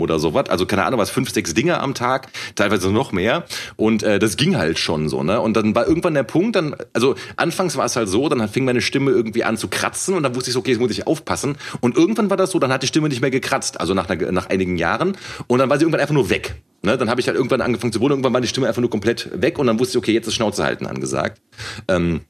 oder sowas. Also keine Ahnung, was fünf, sechs Dinge am Tag, teilweise noch mehr. Und äh, das ging halt schon so, ne? Und dann war irgendwann der Punkt, dann, also anfangs war es halt so, dann fing meine Stimme irgendwie an zu kratzen und dann wusste ich so, okay, jetzt muss ich aufpassen. Und irgendwann war das so, dann hat die Stimme nicht mehr gekratzt, also nach, einer, nach einigen Jahren. Und dann war sie irgendwann einfach nur weg. Ne? Dann habe ich halt irgendwann angefangen zu wohnen, irgendwann war die Stimme einfach nur komplett weg und dann wusste ich, okay, jetzt ist Schnauze halten angesagt. Ähm,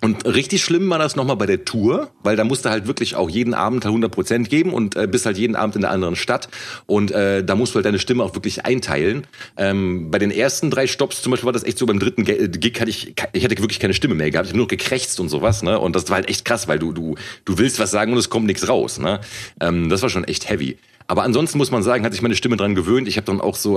und richtig schlimm war das nochmal bei der Tour, weil da musste halt wirklich auch jeden Abend halt 100 Prozent geben und äh, bist halt jeden Abend in einer anderen Stadt und äh, da musst du halt deine Stimme auch wirklich einteilen. Ähm, bei den ersten drei Stops zum Beispiel war das echt so, beim dritten Ge- Gig hatte ich, ich hatte wirklich keine Stimme mehr gehabt, ich habe nur gekrächzt und sowas, ne? Und das war halt echt krass, weil du, du, du willst was sagen und es kommt nichts raus, ne? Ähm, das war schon echt heavy. Aber ansonsten muss man sagen, hat sich meine Stimme dran gewöhnt. Ich habe dann auch so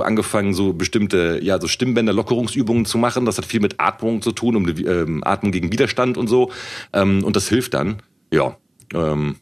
angefangen, so bestimmte, ja, so Stimmbänder-Lockerungsübungen zu machen. Das hat viel mit Atmung zu tun, um ähm, Atmung gegen Widerstand und so. Ähm, und das hilft dann. Ja. Ähm,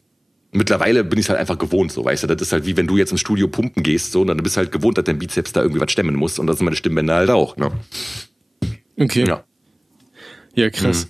mittlerweile bin ich halt einfach gewohnt, so weißt du. Das ist halt wie wenn du jetzt ins Studio pumpen gehst, so, und dann bist du halt gewohnt, dass dein Bizeps da irgendwie was stemmen muss. Und das sind meine Stimmbänder halt auch. Ne? Okay. Ja. Ja, krass.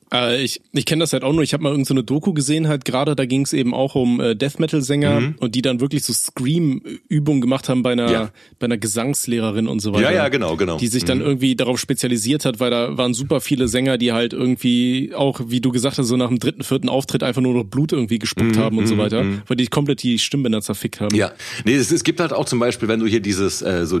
Äh, ich ich kenne das halt auch nur. Ich habe mal irgendeine so eine Doku gesehen, halt gerade, da ging es eben auch um äh, Death Metal-Sänger und die dann wirklich so Scream-Übungen gemacht haben bei einer, Ja. bei einer Gesangslehrerin und so weiter. Ja, ja, genau, genau. Die sich dann irgendwie darauf spezialisiert hat, weil da waren super viele Sänger, die halt irgendwie auch, wie du gesagt hast, so nach dem dritten, vierten Auftritt einfach nur noch Blut irgendwie gespuckt haben und so weiter, weil die komplett die Stimmbänder zerfickt haben. Ja, nee, es, es gibt halt auch zum Beispiel, wenn du hier dieses äh, so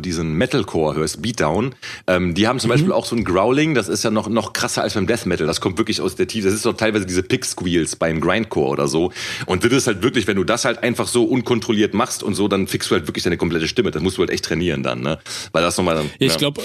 diesen Metalcore hörst, Beatdown, ähm, die haben zum Beispiel auch so ein Growling, das ist ja noch noch krasser als beim Death Metal. Das kommt wirklich aus der Tiefe. Das ist doch teilweise diese Pick Squeals beim Grindcore oder so. Und das ist halt wirklich, wenn du das halt einfach so unkontrolliert machst und so, dann fixst du halt wirklich deine komplette Stimme. Das musst du halt echt trainieren dann, ne? Weil das nochmal dann. Ja, ich glaube,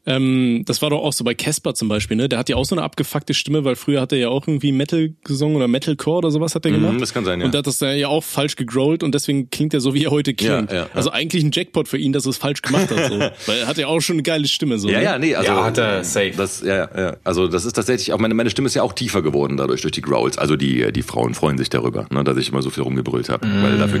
ähm, das war doch auch so bei Casper zum Beispiel, ne? Der hat ja auch so eine abgefuckte Stimme, weil früher hat er ja auch irgendwie Metal gesungen oder Metalcore oder sowas hat er gemacht. das kann sein, ja. Und da hat das ja auch falsch gegrollt und deswegen klingt er so, wie er heute klingt. Ja, ja, ja. Also eigentlich ein Jackpot für ihn, dass er es falsch gemacht hat, so. weil er hat ja auch schon eine geile Stimme, so. Ja, ne? ja, nee, also Ja, hat er safe. Das, ja, ja, also das ist tatsächlich auch meine meine Stimme ist ja auch tiefer geworden dadurch durch die Growls. Also die die Frauen freuen sich darüber, ne, dass ich immer so viel rumgebrüllt habe, weil dafür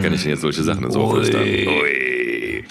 kann ich jetzt solche Sachen Ohr flüstern. Ui.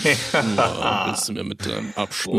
Ja, willst du mir mit deinem Abschnitt?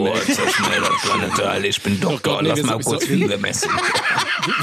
ich bin Doktor, wir sind- wir sind- messen.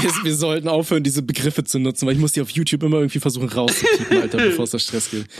Wir, wir sollten aufhören, diese Begriffe zu nutzen, weil ich muss die auf YouTube immer irgendwie versuchen rauszukriegen, Alter, bevor es da Stress gibt.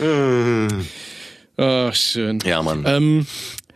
Ah, schön. Ja, Mann. Ähm,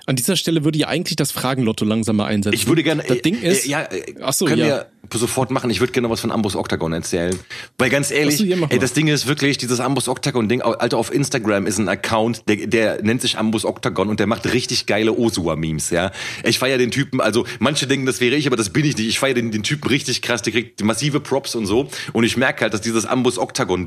an dieser Stelle würde ich eigentlich das Fragenlotto langsam mal einsetzen. Ich würde gerne. Das Ding ist. Äh, ja, äh, ach so, können ja. wir sofort machen. Ich würde gerne was von Ambus Octagon erzählen. Weil ganz ehrlich, so, ja, ey, das Ding ist wirklich, dieses Ambus Octagon Ding, Alter, auf Instagram ist ein Account, der, der nennt sich Ambus Octagon und der macht richtig geile Osua-Memes, ja. Ich feiere den Typen, also manche denken, das wäre ich, aber das bin ich nicht. Ich feiere den, den Typen richtig krass, der kriegt massive Props und so. Und ich merke halt, dass dieses Ambus Octagon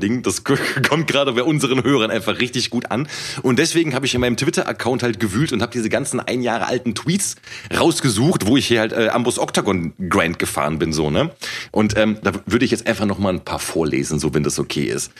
Ding, das kommt gerade bei unseren Hörern einfach richtig gut an. Und deswegen habe ich in meinem Twitter-Account halt gewühlt und habe diese ganzen ein Jahre alten Tweets rausgesucht, wo ich hier halt äh, Ambus Octagon Grind gefahren bin, so, ne? Und ähm, da würde ich jetzt einfach noch mal ein paar vorlesen, so wenn das okay ist.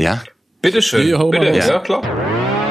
Ja? Bitteschön. Bitte, ja klar.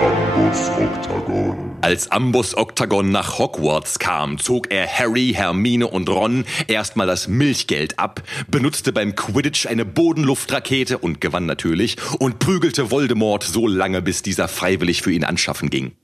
Ambus Octagon. Als Ambus Octagon nach Hogwarts kam, zog er Harry, Hermine und Ron erstmal das Milchgeld ab, benutzte beim Quidditch eine Bodenluftrakete und gewann natürlich und prügelte Voldemort so lange, bis dieser freiwillig für ihn anschaffen ging.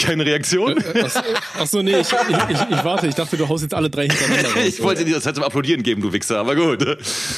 Keine Reaktion? Ach, ach so, nee, ich, ich, ich, ich warte, ich dachte, du haust jetzt alle drei hintereinander raus. Ich wollte dir das halt zum Applaudieren geben, du Wichser, aber gut.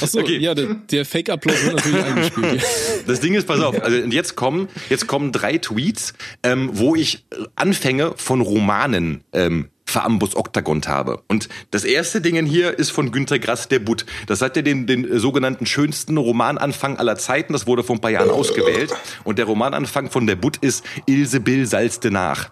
Ach so, Okay. ja, der, der Fake-Upload wird natürlich eingespielt. Das Ding ist, pass auf, also jetzt kommen, jetzt kommen drei Tweets, ähm, wo ich äh, Anfänge von Romanen ähm, verambus Octagont habe. Und das erste Ding hier ist von Günter Grass, der Butt. Das hat ja den, den sogenannten schönsten Romananfang aller Zeiten. Das wurde vor ein paar Jahren ausgewählt. Und der Romananfang von der Butt ist Ilse Bill salzte nach.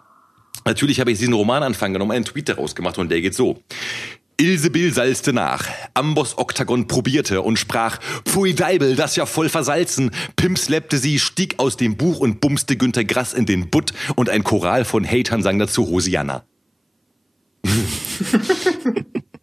Natürlich habe ich diesen Romananfang genommen, einen Tweet daraus gemacht und der geht so. Ilsebill salzte nach. Amboss Oktagon probierte und sprach, Pfui Deibel, das ja voll versalzen. Pim slappte sie, stieg aus dem Buch und bumste Günter Grass in den Butt und ein Choral von Hatern sang dazu Hosianna.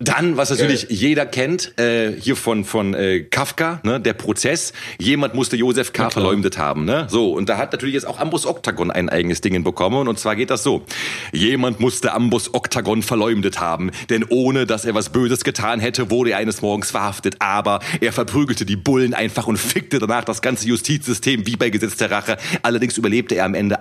Dann, was natürlich jeder kennt, äh, hier von von äh, Kafka, ne, der Prozess. Jemand musste Josef K. verleumdet haben, ne? So und da hat natürlich jetzt auch Ambus Oktagon ein eigenes Ding bekommen und zwar geht das so: Jemand musste Ambus Oktagon verleumdet haben, denn ohne dass er was Böses getan hätte, wurde er eines Morgens verhaftet. Aber er verprügelte die Bullen einfach und fickte danach das ganze Justizsystem wie bei Gesetz der Rache. Allerdings überlebte er am Ende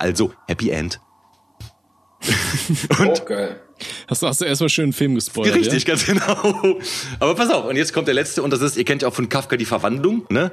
also Happy End. Oh, geil. Hast, du- hast du erstmal schön einen Film gespoilert, Richtig, ja? ganz genau. Aber pass auf, und jetzt kommt der letzte, und das ist, ihr kennt ja auch von Kafka die Verwandlung, ne?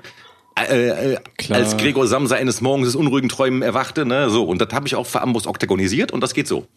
Äh, äh, Klar. als Gregor Samsa eines Morgens des unruhigen Träumen erwachte, ne? So, und das habe ich auch für Ambus oktagonisiert, und das geht so.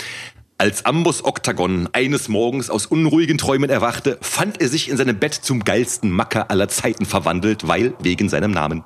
Als Ambus Oktagon eines Morgens aus unruhigen Träumen erwachte, fand er sich in seinem Bett zum geilsten Macker aller Zeiten verwandelt, weil wegen seinem Namen.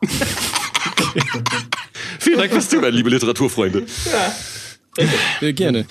Vielen Dank fürs Zuhören, liebe Literaturfreunde. Ja, gerne.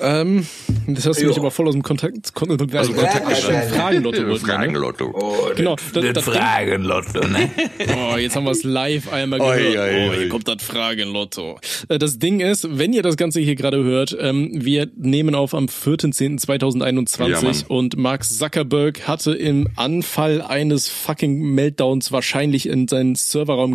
Ähm, das hast du mich aber voll aus dem Kontakt, Kon Kontakt Also Fragenlotto. ne? Fragenlotto. Oh, Genau, das, das- Fragenlotto, ne? Oh, jetzt haben wir es live einmal Oi, gehört. oi, oh, oi. hier kommt das Fragenlotto. Äh, Das Ding ist, wenn ihr das Ganze hier gerade hört, ähm, wir nehmen auf am 4.10.2021 Ja, Mann. und Mark Zuckerberg hatte im Anfall eines fucking Meltdowns wahrscheinlich in seinen Serverraum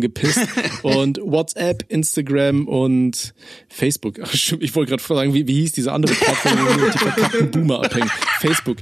gepisst und WhatsApp, Instagram und Facebook. Ich wollte gerade fragen, wie, wie hieß diese andere Plattform, wo die verkackten Boomer abhängen? Facebook.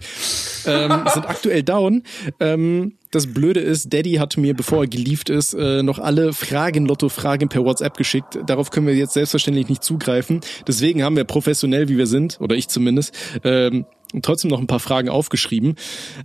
Ähm, sind aktuell down. Ähm, das Blöde ist, Daddy hat mir, bevor er gelieft ist, äh, noch alle Fragen-Lotto-Fragen per WhatsApp geschickt. Darauf können wir jetzt selbstverständlich nicht zugreifen. Deswegen haben wir professionell, wie wir sind, oder ich zumindest, ähm, trotzdem noch ein paar Fragen aufgeschrieben,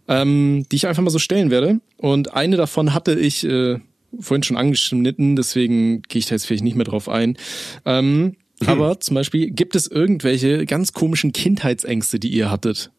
ähm, die ich einfach mal so stellen werde. Und eine davon hatte ich äh, vorhin schon angeschnitten, deswegen gehe ich da jetzt vielleicht nicht mehr drauf ein. Ähm, aber zum Beispiel, gibt es irgendwelche ganz komischen Kindheitsängste, die ihr hattet?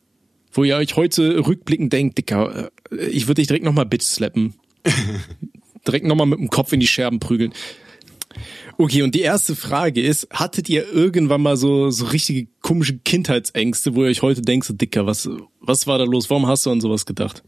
Wo ihr euch heute rückblickend denkt, Dicker, äh, ich würde dich direkt nochmal bitch slappen. direkt nochmal mit dem Kopf in die Scherben prügeln. Okay, und die erste Frage ist, hattet ihr irgendwann mal so, so richtige komische Kindheitsängste, wo ihr euch heute denkt, so Dicker, was, was war da los? Warum hast du an sowas gedacht?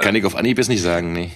Kann ich auf Anhieb jetzt nicht sagen, nee.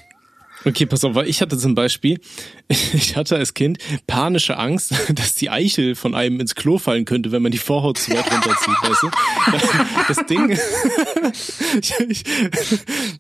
Okay, pass auf, weil ich hatte zum Beispiel, ich hatte als Kind panische Angst, dass die Eichel von einem ins Klo fallen könnte, wenn man die Vorhaut zu weit runterzieht, weißt du? Das Ding, ich, ich,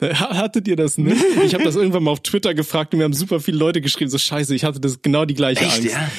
hattet ihr das nicht? Ich habe das irgendwann mal auf Twitter gefragt und wir haben super viele Leute geschrieben, so scheiße, ich hatte das genau die gleiche Angst. ja?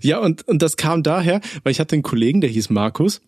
Ja, und, und das kam daher, weil ich hatte einen Kollegen, der hieß Markus.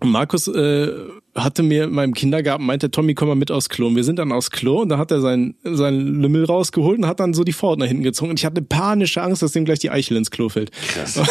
Und Markus äh, hatte mir in meinem Kindergarten meinte, Tommy, komm mal mit aufs Klo. Und wir sind dann aufs Klo und da hat er seinen, seinen Lümmel rausgeholt und hat dann so die Vorhaut nach hinten gezogen. Und ich hatte panische Angst, dass dem gleich die Eichel ins Klo fällt. Krass.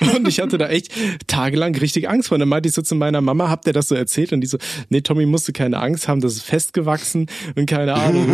Und ich hatte da echt tagelang richtig Angst vor. Und dann meinte ich so zu meiner Mama, habt ihr das so erzählt? Und die so, nee, Tommy musste keine Angst haben, das ist festgewachsen und keine Ahnung.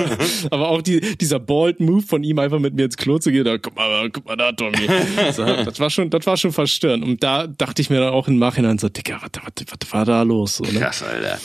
Aber auch die, dieser bold Move von ihm einfach mit mir ins Klo zu gehen, da, guck mal, guck mal da, Tommy. So, das war schon, das war schon verstörend. Und da dachte ich mir dann auch im Nachhinein so, Dicker, was, was, was war da los? So, ne? Krass, Alter.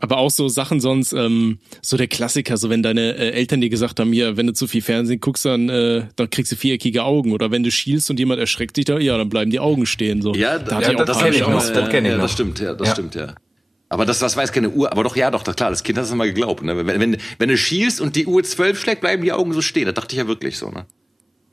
Aber auch so Sachen sonst, ähm, so der Klassiker, so wenn deine äh, Eltern dir gesagt haben, hier, wenn du zu viel Fernsehen guckst, dann, äh, dann kriegst du viereckige Augen. Oder wenn du schielst und jemand erschreckt dich da, ja, dann bleiben die Augen stehen. So. Ja, da ja, ich auch das panische kenn ich noch. Das kenn ich ja, noch. Das stimmt, ja, das Ja. stimmt, ja. Aber das, das weiß keine Uhr. Aber doch, ja, doch, das, klar, das Kind hat es immer geglaubt. Ne? Wenn, wenn, wenn du schielst und die Uhr zwölf schlägt, bleiben die Augen so stehen. Das dachte ich ja wirklich so, ne?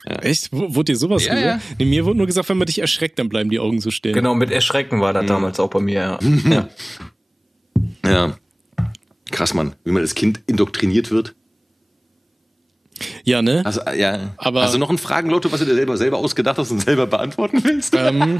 Echt? W wurde dir sowas Ja, gesagt? ja. Nee, mir wurde nur gesagt, wenn man dich erschreckt, dann bleiben die Augen so stehen. Genau, mit Erschrecken war das damals auch bei mir, ja. ja. Ja. Krass, Mann. Wie man als Kind indoktriniert wird. Ja, ne? Also, äh, ja. Aber- du noch ein Fragenlotto, was du dir selber, selber ausgedacht hast und selber beantworten willst? Ähm,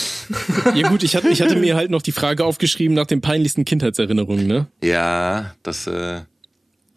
ja gut, ich hatte, ich hatte mir halt noch die Frage aufgeschrieben nach den peinlichsten Kindheitserinnerungen, ne? Ja, das, äh,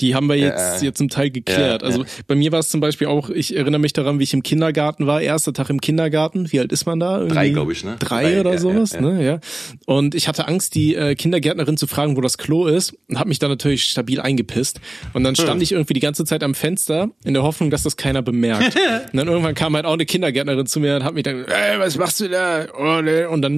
Die haben wir jetzt, Ja, äh, jetzt zum Teil geklärt. ja, also ja. bei mir war es zum Beispiel auch, ich erinnere mich daran, wie ich im Kindergarten war, erster Tag im Kindergarten. Wie alt ist man da? Irgendwie Drei, glaub ich, ne? Drei, Drei, oder sowas, ne? Ja. Und ich hatte Angst, die äh, Kindergärtnerin zu fragen, wo das Klo ist und habe mich dann natürlich stabil eingepisst. Und dann stand ich irgendwie die ganze Zeit am Fenster in der Hoffnung, dass das keiner bemerkt. und dann irgendwann kam halt auch eine Kindergärtnerin zu mir und hat mich dann, ey, was machst du da? Oh, ne. Und dann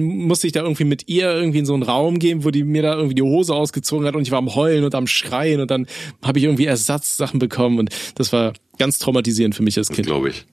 musste ich da irgendwie mit ihr irgendwie in so einen Raum gehen, wo die mir da irgendwie die Hose ausgezogen hat und ich war am Heulen und am Schreien und dann habe ich irgendwie Ersatzsachen bekommen und das war ganz traumatisierend für mich als Kind. glaube ich.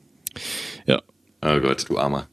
Ja. Oh Gott, du Armer.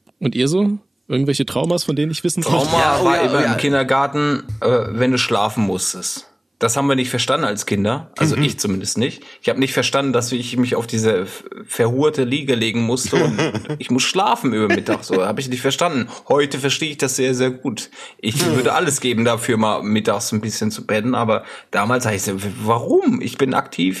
Und ihr so? Irgendwelche Traumas, von denen ich wissen sollte? Trauma Ja, oh war ja, immer oh ja. im Kindergarten, äh, wenn du schlafen musstest. Das haben wir nicht verstanden als Kinder. Also ich zumindest nicht. Ich habe nicht verstanden, dass ich mich auf diese verhurte Liege legen musste und ich muss schlafen über Mittag. So habe ich nicht verstanden. Heute verstehe ich das sehr, sehr gut. Ich würde alles geben dafür, mal mittags ein bisschen zu pennen. Aber damals habe ich so, warum? Ich bin aktiv,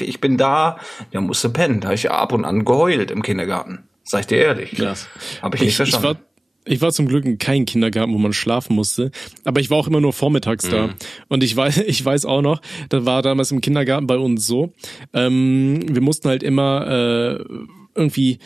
ich bin da. Der musste pennen. Da habe ich ab und an geheult im Kindergarten. Sag ich dir ehrlich. Krass. Habe ich nicht Ich, ich, verstanden. war, ich war zum Glück in keinem Kindergarten, wo man schlafen musste, aber ich war auch immer nur vormittags da. Und ich weiß, ich weiß auch noch, da war damals im Kindergarten bei uns so, ähm, wir mussten halt immer äh, irgendwie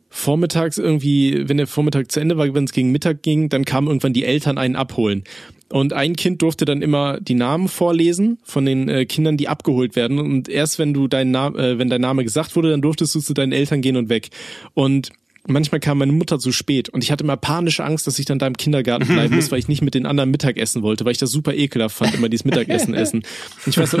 vormittags irgendwie, wenn der Vormittag zu Ende war, wenn es gegen Mittag ging, dann kamen irgendwann die Eltern einen abholen. Und ein Kind durfte dann immer die Namen vorlesen von den äh, Kindern, die abgeholt werden. Und erst wenn du dein Name, äh, wenn dein Name gesagt wurde, dann durftest du zu deinen Eltern gehen und weg. Und manchmal kam meine Mutter zu spät und ich hatte immer panische Angst, dass ich dann da im Kindergarten bleiben muss, weil ich nicht mit den anderen Mittag essen wollte, weil ich das super ekelhaft fand, immer dieses Mittagessen essen. Und ich weiß noch,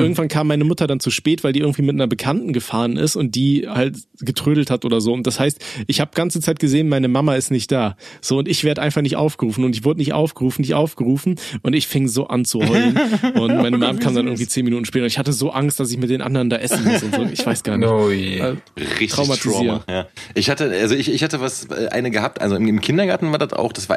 irgendwann kam meine Mutter dann zu spät, weil die irgendwie mit einer Bekannten gefahren ist und die halt getrödelt hat oder so. Und das heißt, ich habe ganze Zeit gesehen, meine Mama ist nicht da. So und ich werde einfach nicht aufgerufen und ich wurde nicht aufgerufen, nicht aufgerufen und ich fing so an zu heulen und meine Mom kam dann irgendwie zehn Minuten später. Und ich hatte so Angst, dass ich mit den anderen da essen muss und so. Ich weiß gar nicht. Oh je. Äh, Richtig. Trauma. Ja. Ich hatte, also ich, ich hatte was, äh, eine gehabt, also im, Kindergarten war das auch, das war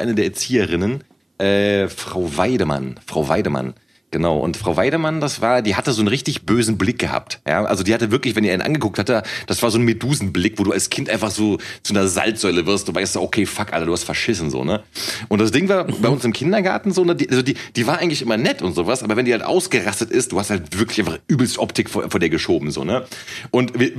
eine der Erzieherinnen, äh, Frau Weidemann, Frau Weidemann. Genau, und Frau Weidemann, das war, die hatte so einen richtig bösen Blick gehabt. Ja, also die hatte wirklich, wenn ihr einen angeguckt hatte, das war so ein Medusenblick, wo du als Kind einfach so zu einer Salzsäule wirst. Du weißt, okay, fuck, Alter, du hast verschissen, so, ne? Und das Ding war bei uns im Kindergarten so, ne, die, also die, die war eigentlich immer nett und sowas, aber wenn die halt ausgerastet ist, du hast halt wirklich einfach übelst Optik vor, vor der geschoben, so, ne? Und wir,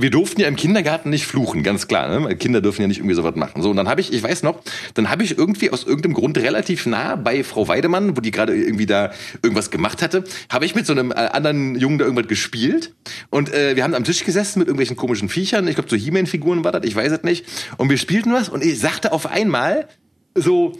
wir durften ja im Kindergarten nicht fluchen, ganz klar, ne? Kinder dürfen ja nicht irgendwie sowas machen. So, und dann habe ich, ich weiß noch, dann habe ich irgendwie aus irgendeinem Grund relativ nah bei Frau Weidemann, wo die gerade irgendwie da irgendwas gemacht hatte, habe ich mit so einem äh, anderen Jungen da irgendwas gespielt. Und äh, wir haben am Tisch gesessen mit irgendwelchen komischen Viechern. Ich glaube, so He-Man-Figuren war das, ich weiß es nicht. Und wir spielten was und ich sagte auf einmal so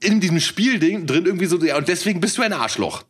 in diesem Spielding drin irgendwie so, ja, und deswegen bist du ein Arschloch.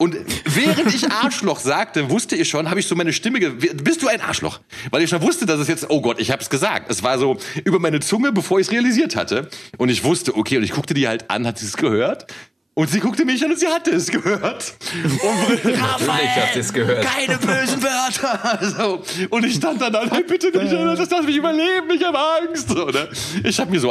Und während ich Arschloch sagte, wusste ich schon, habe ich so meine Stimme, bist du ein Arschloch? Weil ich schon wusste, dass es jetzt, oh Gott, ich habe es gesagt. Es war so über meine Zunge, bevor ich es realisiert hatte. Und ich wusste, okay, und ich guckte die halt an, hat sie es gehört? Und sie guckte mich an und sie hatte es gehört. Und Natürlich hat sie es gehört. keine bösen Wörter. So. Und ich stand dann da, nein, bitte nicht, das lass mich überleben, ich habe Angst. So, ne? Ich habe mir so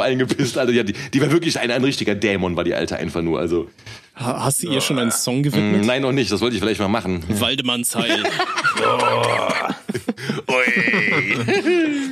eingepisst, Alter. Ja, die, die war wirklich ein, ein richtiger Dämon, war die Alte einfach nur. Also, Ha- Hast du ihr schon einen Song mh, gewidmet? nein, noch nicht, das wollte ich vielleicht mal machen. Waldemanns Heil.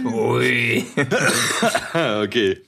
Ui. Ah, okay.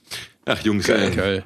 Ach, Jungs, ey. Geil.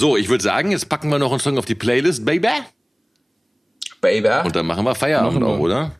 So, ich würde sagen, jetzt packen wir noch einen Song auf die Playlist, Baby. Baby. Und dann machen wir Feierabend Machen wir. auch, oder?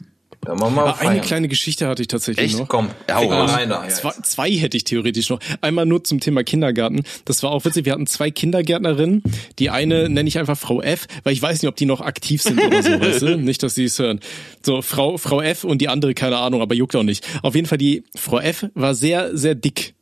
Dann machen wir Ah, eine kleine Geschichte hatte ich tatsächlich Echt? noch. Komm, Hau mal rein. Zwei, zwei hätte ich theoretisch noch. Einmal nur zum Thema Kindergarten. Das war auch witzig. Wir hatten zwei Kindergärtnerinnen. Die eine nenne ich einfach Frau F, weil ich weiß nicht, ob die noch aktiv sind oder so, weißt du? Nicht, dass sie es hören. So, Frau, Frau F und die andere, keine Ahnung, aber juckt auch nicht. Auf jeden Fall, die Frau F war sehr, sehr dick.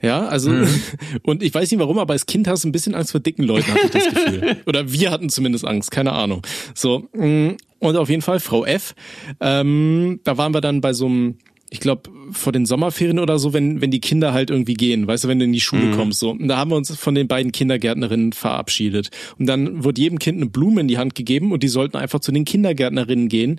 Ja, also, und ich weiß nicht warum, aber als Kind hast du ein bisschen Angst vor dicken Leuten, hatte ich das Gefühl. Oder wir hatten zumindest Angst, keine Ahnung. So, mh, und auf jeden Fall Frau F. Ähm, da waren wir dann bei so einem, ich glaube, vor den Sommerferien oder so, wenn, wenn die Kinder halt irgendwie gehen, weißt du, wenn du in die Schule kommst, so. Und da haben wir uns von den beiden Kindergärtnerinnen verabschiedet. Und dann wurde jedem Kind eine Blume in die Hand gegeben und die sollten einfach zu den Kindergärtnerinnen gehen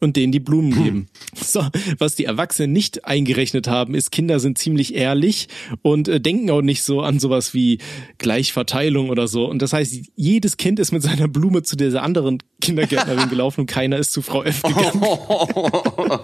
und denen die Blumen geben. So, was die Erwachsenen nicht eingerechnet haben, ist, Kinder sind ziemlich ehrlich und äh, denken auch nicht so an sowas wie Gleichverteilung oder so. Und das heißt, jedes Kind ist mit seiner Blume zu dieser anderen Kindergärtnerin gelaufen und keiner ist zu Frau F gegangen.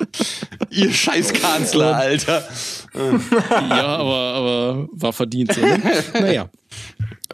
Ihr scheiß Kanzler, Alter. Ja, aber, aber war verdient so. Ne? Naja.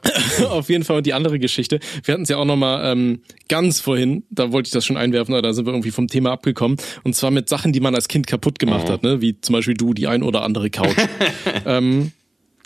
Auf jeden Fall und die andere Geschichte. Wir hatten es ja auch nochmal ähm, ganz vorhin, da wollte ich das schon einwerfen, aber da sind wir irgendwie vom Thema abgekommen. Und zwar mit Sachen, die man als Kind kaputt gemacht hat, ne? Wie zum Beispiel du, die ein oder andere Couch. ähm,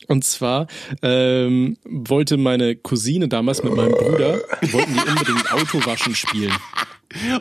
und zwar ähm, wollte meine Cousine damals mit meinem Bruder, wollten die unbedingt Autowaschen spielen.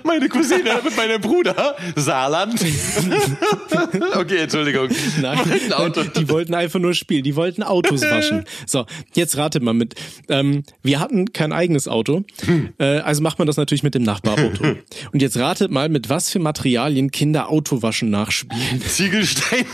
Meine Cousine mit meinem Bruder, Saarland. okay, Entschuldigung. Nein, Ein Auto. die wollten einfach nur spielen. Die wollten Autos waschen. So, jetzt ratet mal mit. Ähm, wir hatten kein eigenes Auto, äh, also macht man das natürlich mit dem Nachbarauto. Und jetzt ratet mal, mit was für Materialien Kinder Autowaschen nachspielen. Ziegelstein.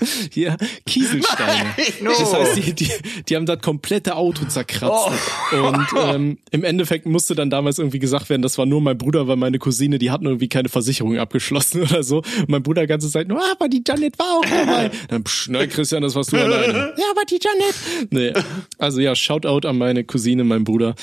Ja, Kieselsteine. Das heißt, die, die, die haben das komplette Auto zerkratzt. Und ähm, im Endeffekt musste dann damals irgendwie gesagt werden, das war nur mein Bruder, weil meine Cousine, die hatten irgendwie keine Versicherung abgeschlossen oder so. Und mein Bruder ganze Zeit nur, ah, aber die Janet war auch dabei. Dann, psch, nein, Christian, das warst du alleine. Ja, aber die Janet. Nee. Also ja, Shoutout an meine Cousine, mein Bruder.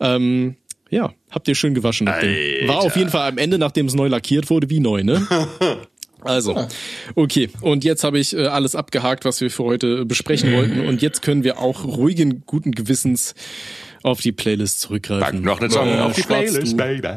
Ähm, ja, habt ihr schön gewaschen. War auf jeden Fall am Ende, nachdem es neu lackiert wurde, wie neu, ne? Also, okay. Und jetzt habe ich äh, alles abgehakt, was wir für heute besprechen wollten. Und jetzt können wir auch ruhigen, guten Gewissens auf die Playlist zurückgreifen. Noch eine Song Äh, auf die Playlist, du- Baby.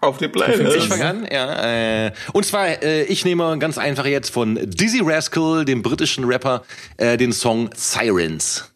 Auf die Ich Playlist. fange an, ja. Äh, und zwar, äh, ich nehme ganz einfach jetzt von Dizzy Rascal, dem britischen Rapper, äh, den Song Sirens.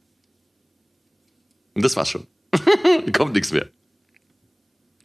Und das war's schon. Kommt nichts mehr.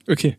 Okay.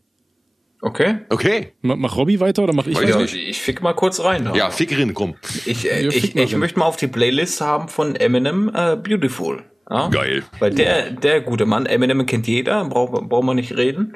Okay. Okay. Ma- Mach Robby weiter oder mach ich Ja, weiter? ich, ich fick mal kurz rein. Ja, Fickerin, komm. Ich, äh, Ja, ich, fick mal ich rein. möchte mal auf die Playlist haben von Eminem äh, Beautiful. Ja? Geil. Weil der, der gute Mann, Eminem kennt jeder, braucht braucht man nicht reden.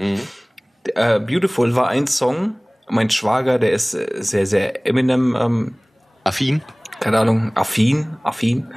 Äh, Beautiful war ein Song. Mein Schwager, der ist äh, sehr, sehr Eminem, ähm, Affin. keine Ahnung, affin, affin.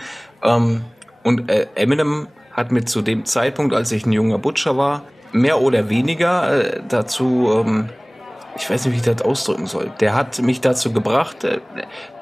Ähm, und äh, Eminem hat mir zu dem Zeitpunkt, als ich ein junger Butcher war, mehr oder weniger äh, dazu, ähm, ich weiß nicht, wie ich das ausdrücken soll. Der hat mich dazu gebracht, äh,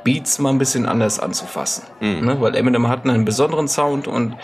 Beats mal ein bisschen anders anzufassen. Ne? Weil Eminem hat einen besonderen Sound und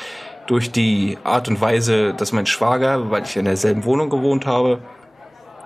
durch die Art und Weise, dass mein Schwager, weil ich in derselben Wohnung gewohnt habe,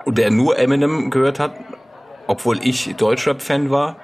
und der nur Eminem gehört hat, obwohl ich Deutschrap-Fan war,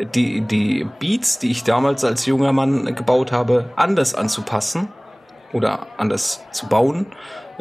die, die Beats, die ich damals als junger Mann gebaut habe, anders anzupassen oder anders zu bauen,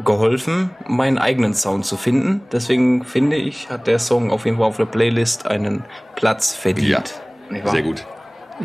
geholfen, meinen eigenen Sound zu finden. Deswegen finde ich, hat der Song auf jeden Fall auf der Playlist einen Platz verdient. Ja. Sehr gut.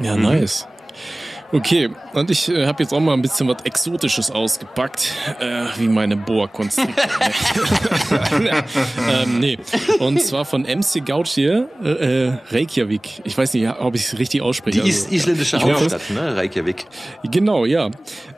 Ja, nice. Okay, und ich äh, habe jetzt auch mal ein bisschen was Exotisches ausgepackt, äh, wie meine Boa-Konstriktor. ähm, nee, und zwar von MC Gautier, äh, äh, Reykjavik. Ich weiß nicht, ob ich es richtig ausspreche. Die also, is isländische es. Hauptstadt, ne? Reykjavik. Genau, ja.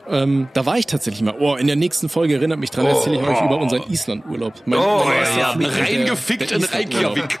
Ähm, da war ich tatsächlich mal. Oh, in der nächsten Folge erinnert mich dran, erzähle ich euch über unseren Island-Urlaub. Mein, Oh, mein ja, Reingefickt in. Reykjavik.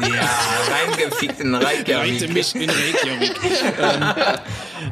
Ja, reingefickt in Reite Reykjavik. mich in Reykjavik. ähm,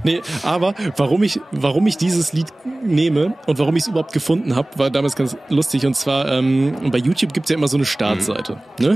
nee, aber warum ich, warum ich dieses Lied nehme und warum ich es überhaupt gefunden habe, war damals ganz lustig. Und zwar, ähm, bei YouTube gibt's ja immer so eine Startseite. Ne?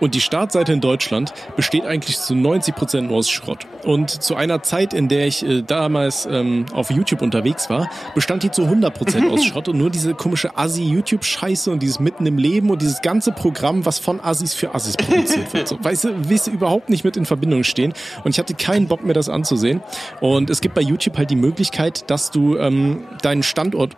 Und die Startseite in Deutschland besteht eigentlich zu 90 Prozent nur aus Schrott. Und zu einer Zeit, in der ich äh, damals ähm, auf YouTube unterwegs war, bestand die zu 100 Prozent aus Schrott und nur diese komische Assi-YouTube-Scheiße und dieses Mitten im Leben und dieses ganze Programm, was von Assis für Assis produziert wird. So, weißt du, willst du überhaupt nicht mit in Verbindung stehen. Und ich hatte keinen Bock mehr, das anzusehen. Und es gibt bei YouTube halt die Möglichkeit, dass du ähm, deinen Standort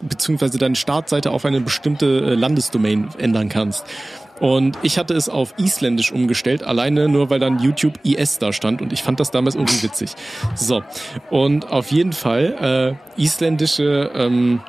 beziehungsweise deine Startseite auf eine bestimmte äh, Landesdomain ändern kannst. Und ich hatte es auf Isländisch umgestellt, alleine nur weil dann YouTube IS da stand und ich fand das damals irgendwie witzig. So. Und auf jeden Fall, äh, isländische ähm,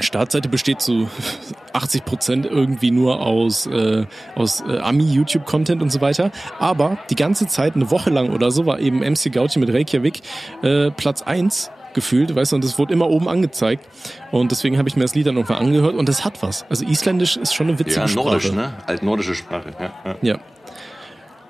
Startseite besteht zu 80 Prozent irgendwie nur aus, äh, aus äh, Ami-YouTube-Content und so weiter. Aber die ganze Zeit, eine Woche lang oder so, war eben MC Gauchi mit Reykjavik äh, Platz eins gefühlt, weißt du, und es wurde immer oben angezeigt. Und deswegen habe ich mir das Lied dann nochmal angehört und das hat was. Also Isländisch ist schon eine witzige Ja, Sprache. nordisch, ne? Altnordische Sprache. Ja, ja. Ja.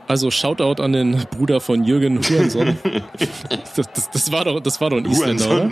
Also Shoutout an den Bruder von Jürgen Hurenson. das, das, das war doch, das war doch ein Isländer, oder?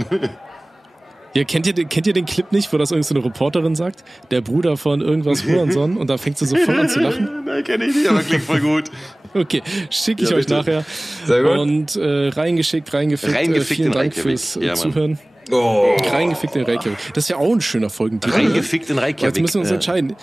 Ja, kennt ihr, den- kennt ihr den Clip nicht, wo das irgendeine so eine Reporterin sagt? Der Bruder von irgendwas Hurenson und da fängt sie so voll an zu lachen. Nein, kenne ich nicht, aber klingt voll gut. Okay, schicke ich Ja, euch bitte. nachher. Sehr gut. Und äh, reingeschickt, reingefickt. Reingefickt äh, vielen in Dank fürs äh, Ja. Zuhören. Oh. Reingefickt in Reykjavik. Das ist ja auch ein schöner Folgentitel. Reingefickt in Reykjavik. Jetzt müssen wir uns Ja. entscheiden.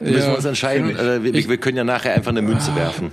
Müssen Ja. wir uns entscheiden. Äh, wir, wir können ja nachher einfach eine Münze werfen.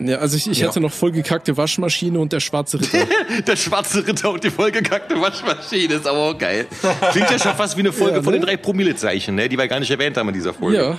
Ja, also ich, ich Ja. hatte noch vollgekackte Waschmaschine und der schwarze Ritter. Der schwarze Ritter und die vollgekackte Waschmaschine ist aber auch geil. Klingt ja schon fast wie eine Folge Ja, von den ne? drei Promillezeichen, ne? die wir gar nicht erwähnt haben in dieser Folge. Ja.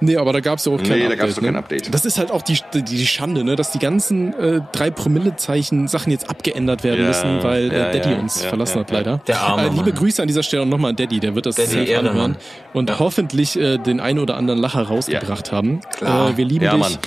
Nee, aber da gab's ja auch kein Nee, da Update. gab's doch ne? kein Update. Das ist halt auch die, die, die Schande, ne? dass die ganzen äh, drei Promillezeichen Sachen jetzt abgeändert werden Ja, müssen, weil äh, Daddy ja, uns ja, verlassen ja, hat leider. Der arme äh, liebe Mann. Grüße an dieser Stelle und nochmal an Daddy, der wird das Daddy anhören und hoffentlich äh, den ein oder anderen Lacher rausgebracht haben. Klar. Äh, wir lieben Ja, dich. Mann.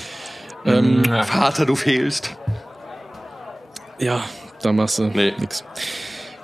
Ähm, Vater, du fehlst. Ja, da machst du Nee. nix.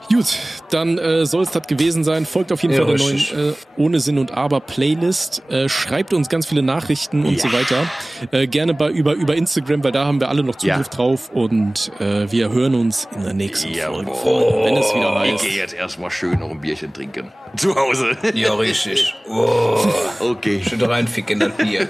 Gut, dann äh, soll es das gewesen sein. Folgt auf jeden Ja, Fall der richtig. neuen äh, Ohne Sinn und Aber Playlist. Äh, schreibt uns ganz viele Nachrichten und so weiter. Äh, gerne bei, über, über Instagram, weil da haben wir alle noch Zugriff Ja. drauf. Und äh, wir hören uns in der nächsten. Folge, Freunde, wenn es wieder Ich heißt. gehe jetzt erstmal schön noch ein Bierchen trinken. Zu Hause. Ja, richtig. Oh, Okay. schön reinficken in das Bier.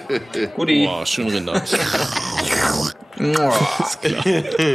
Guti. Boah, schön Rinder.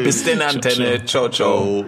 Bis denn, Antenne. Ciao, ciao. Oh.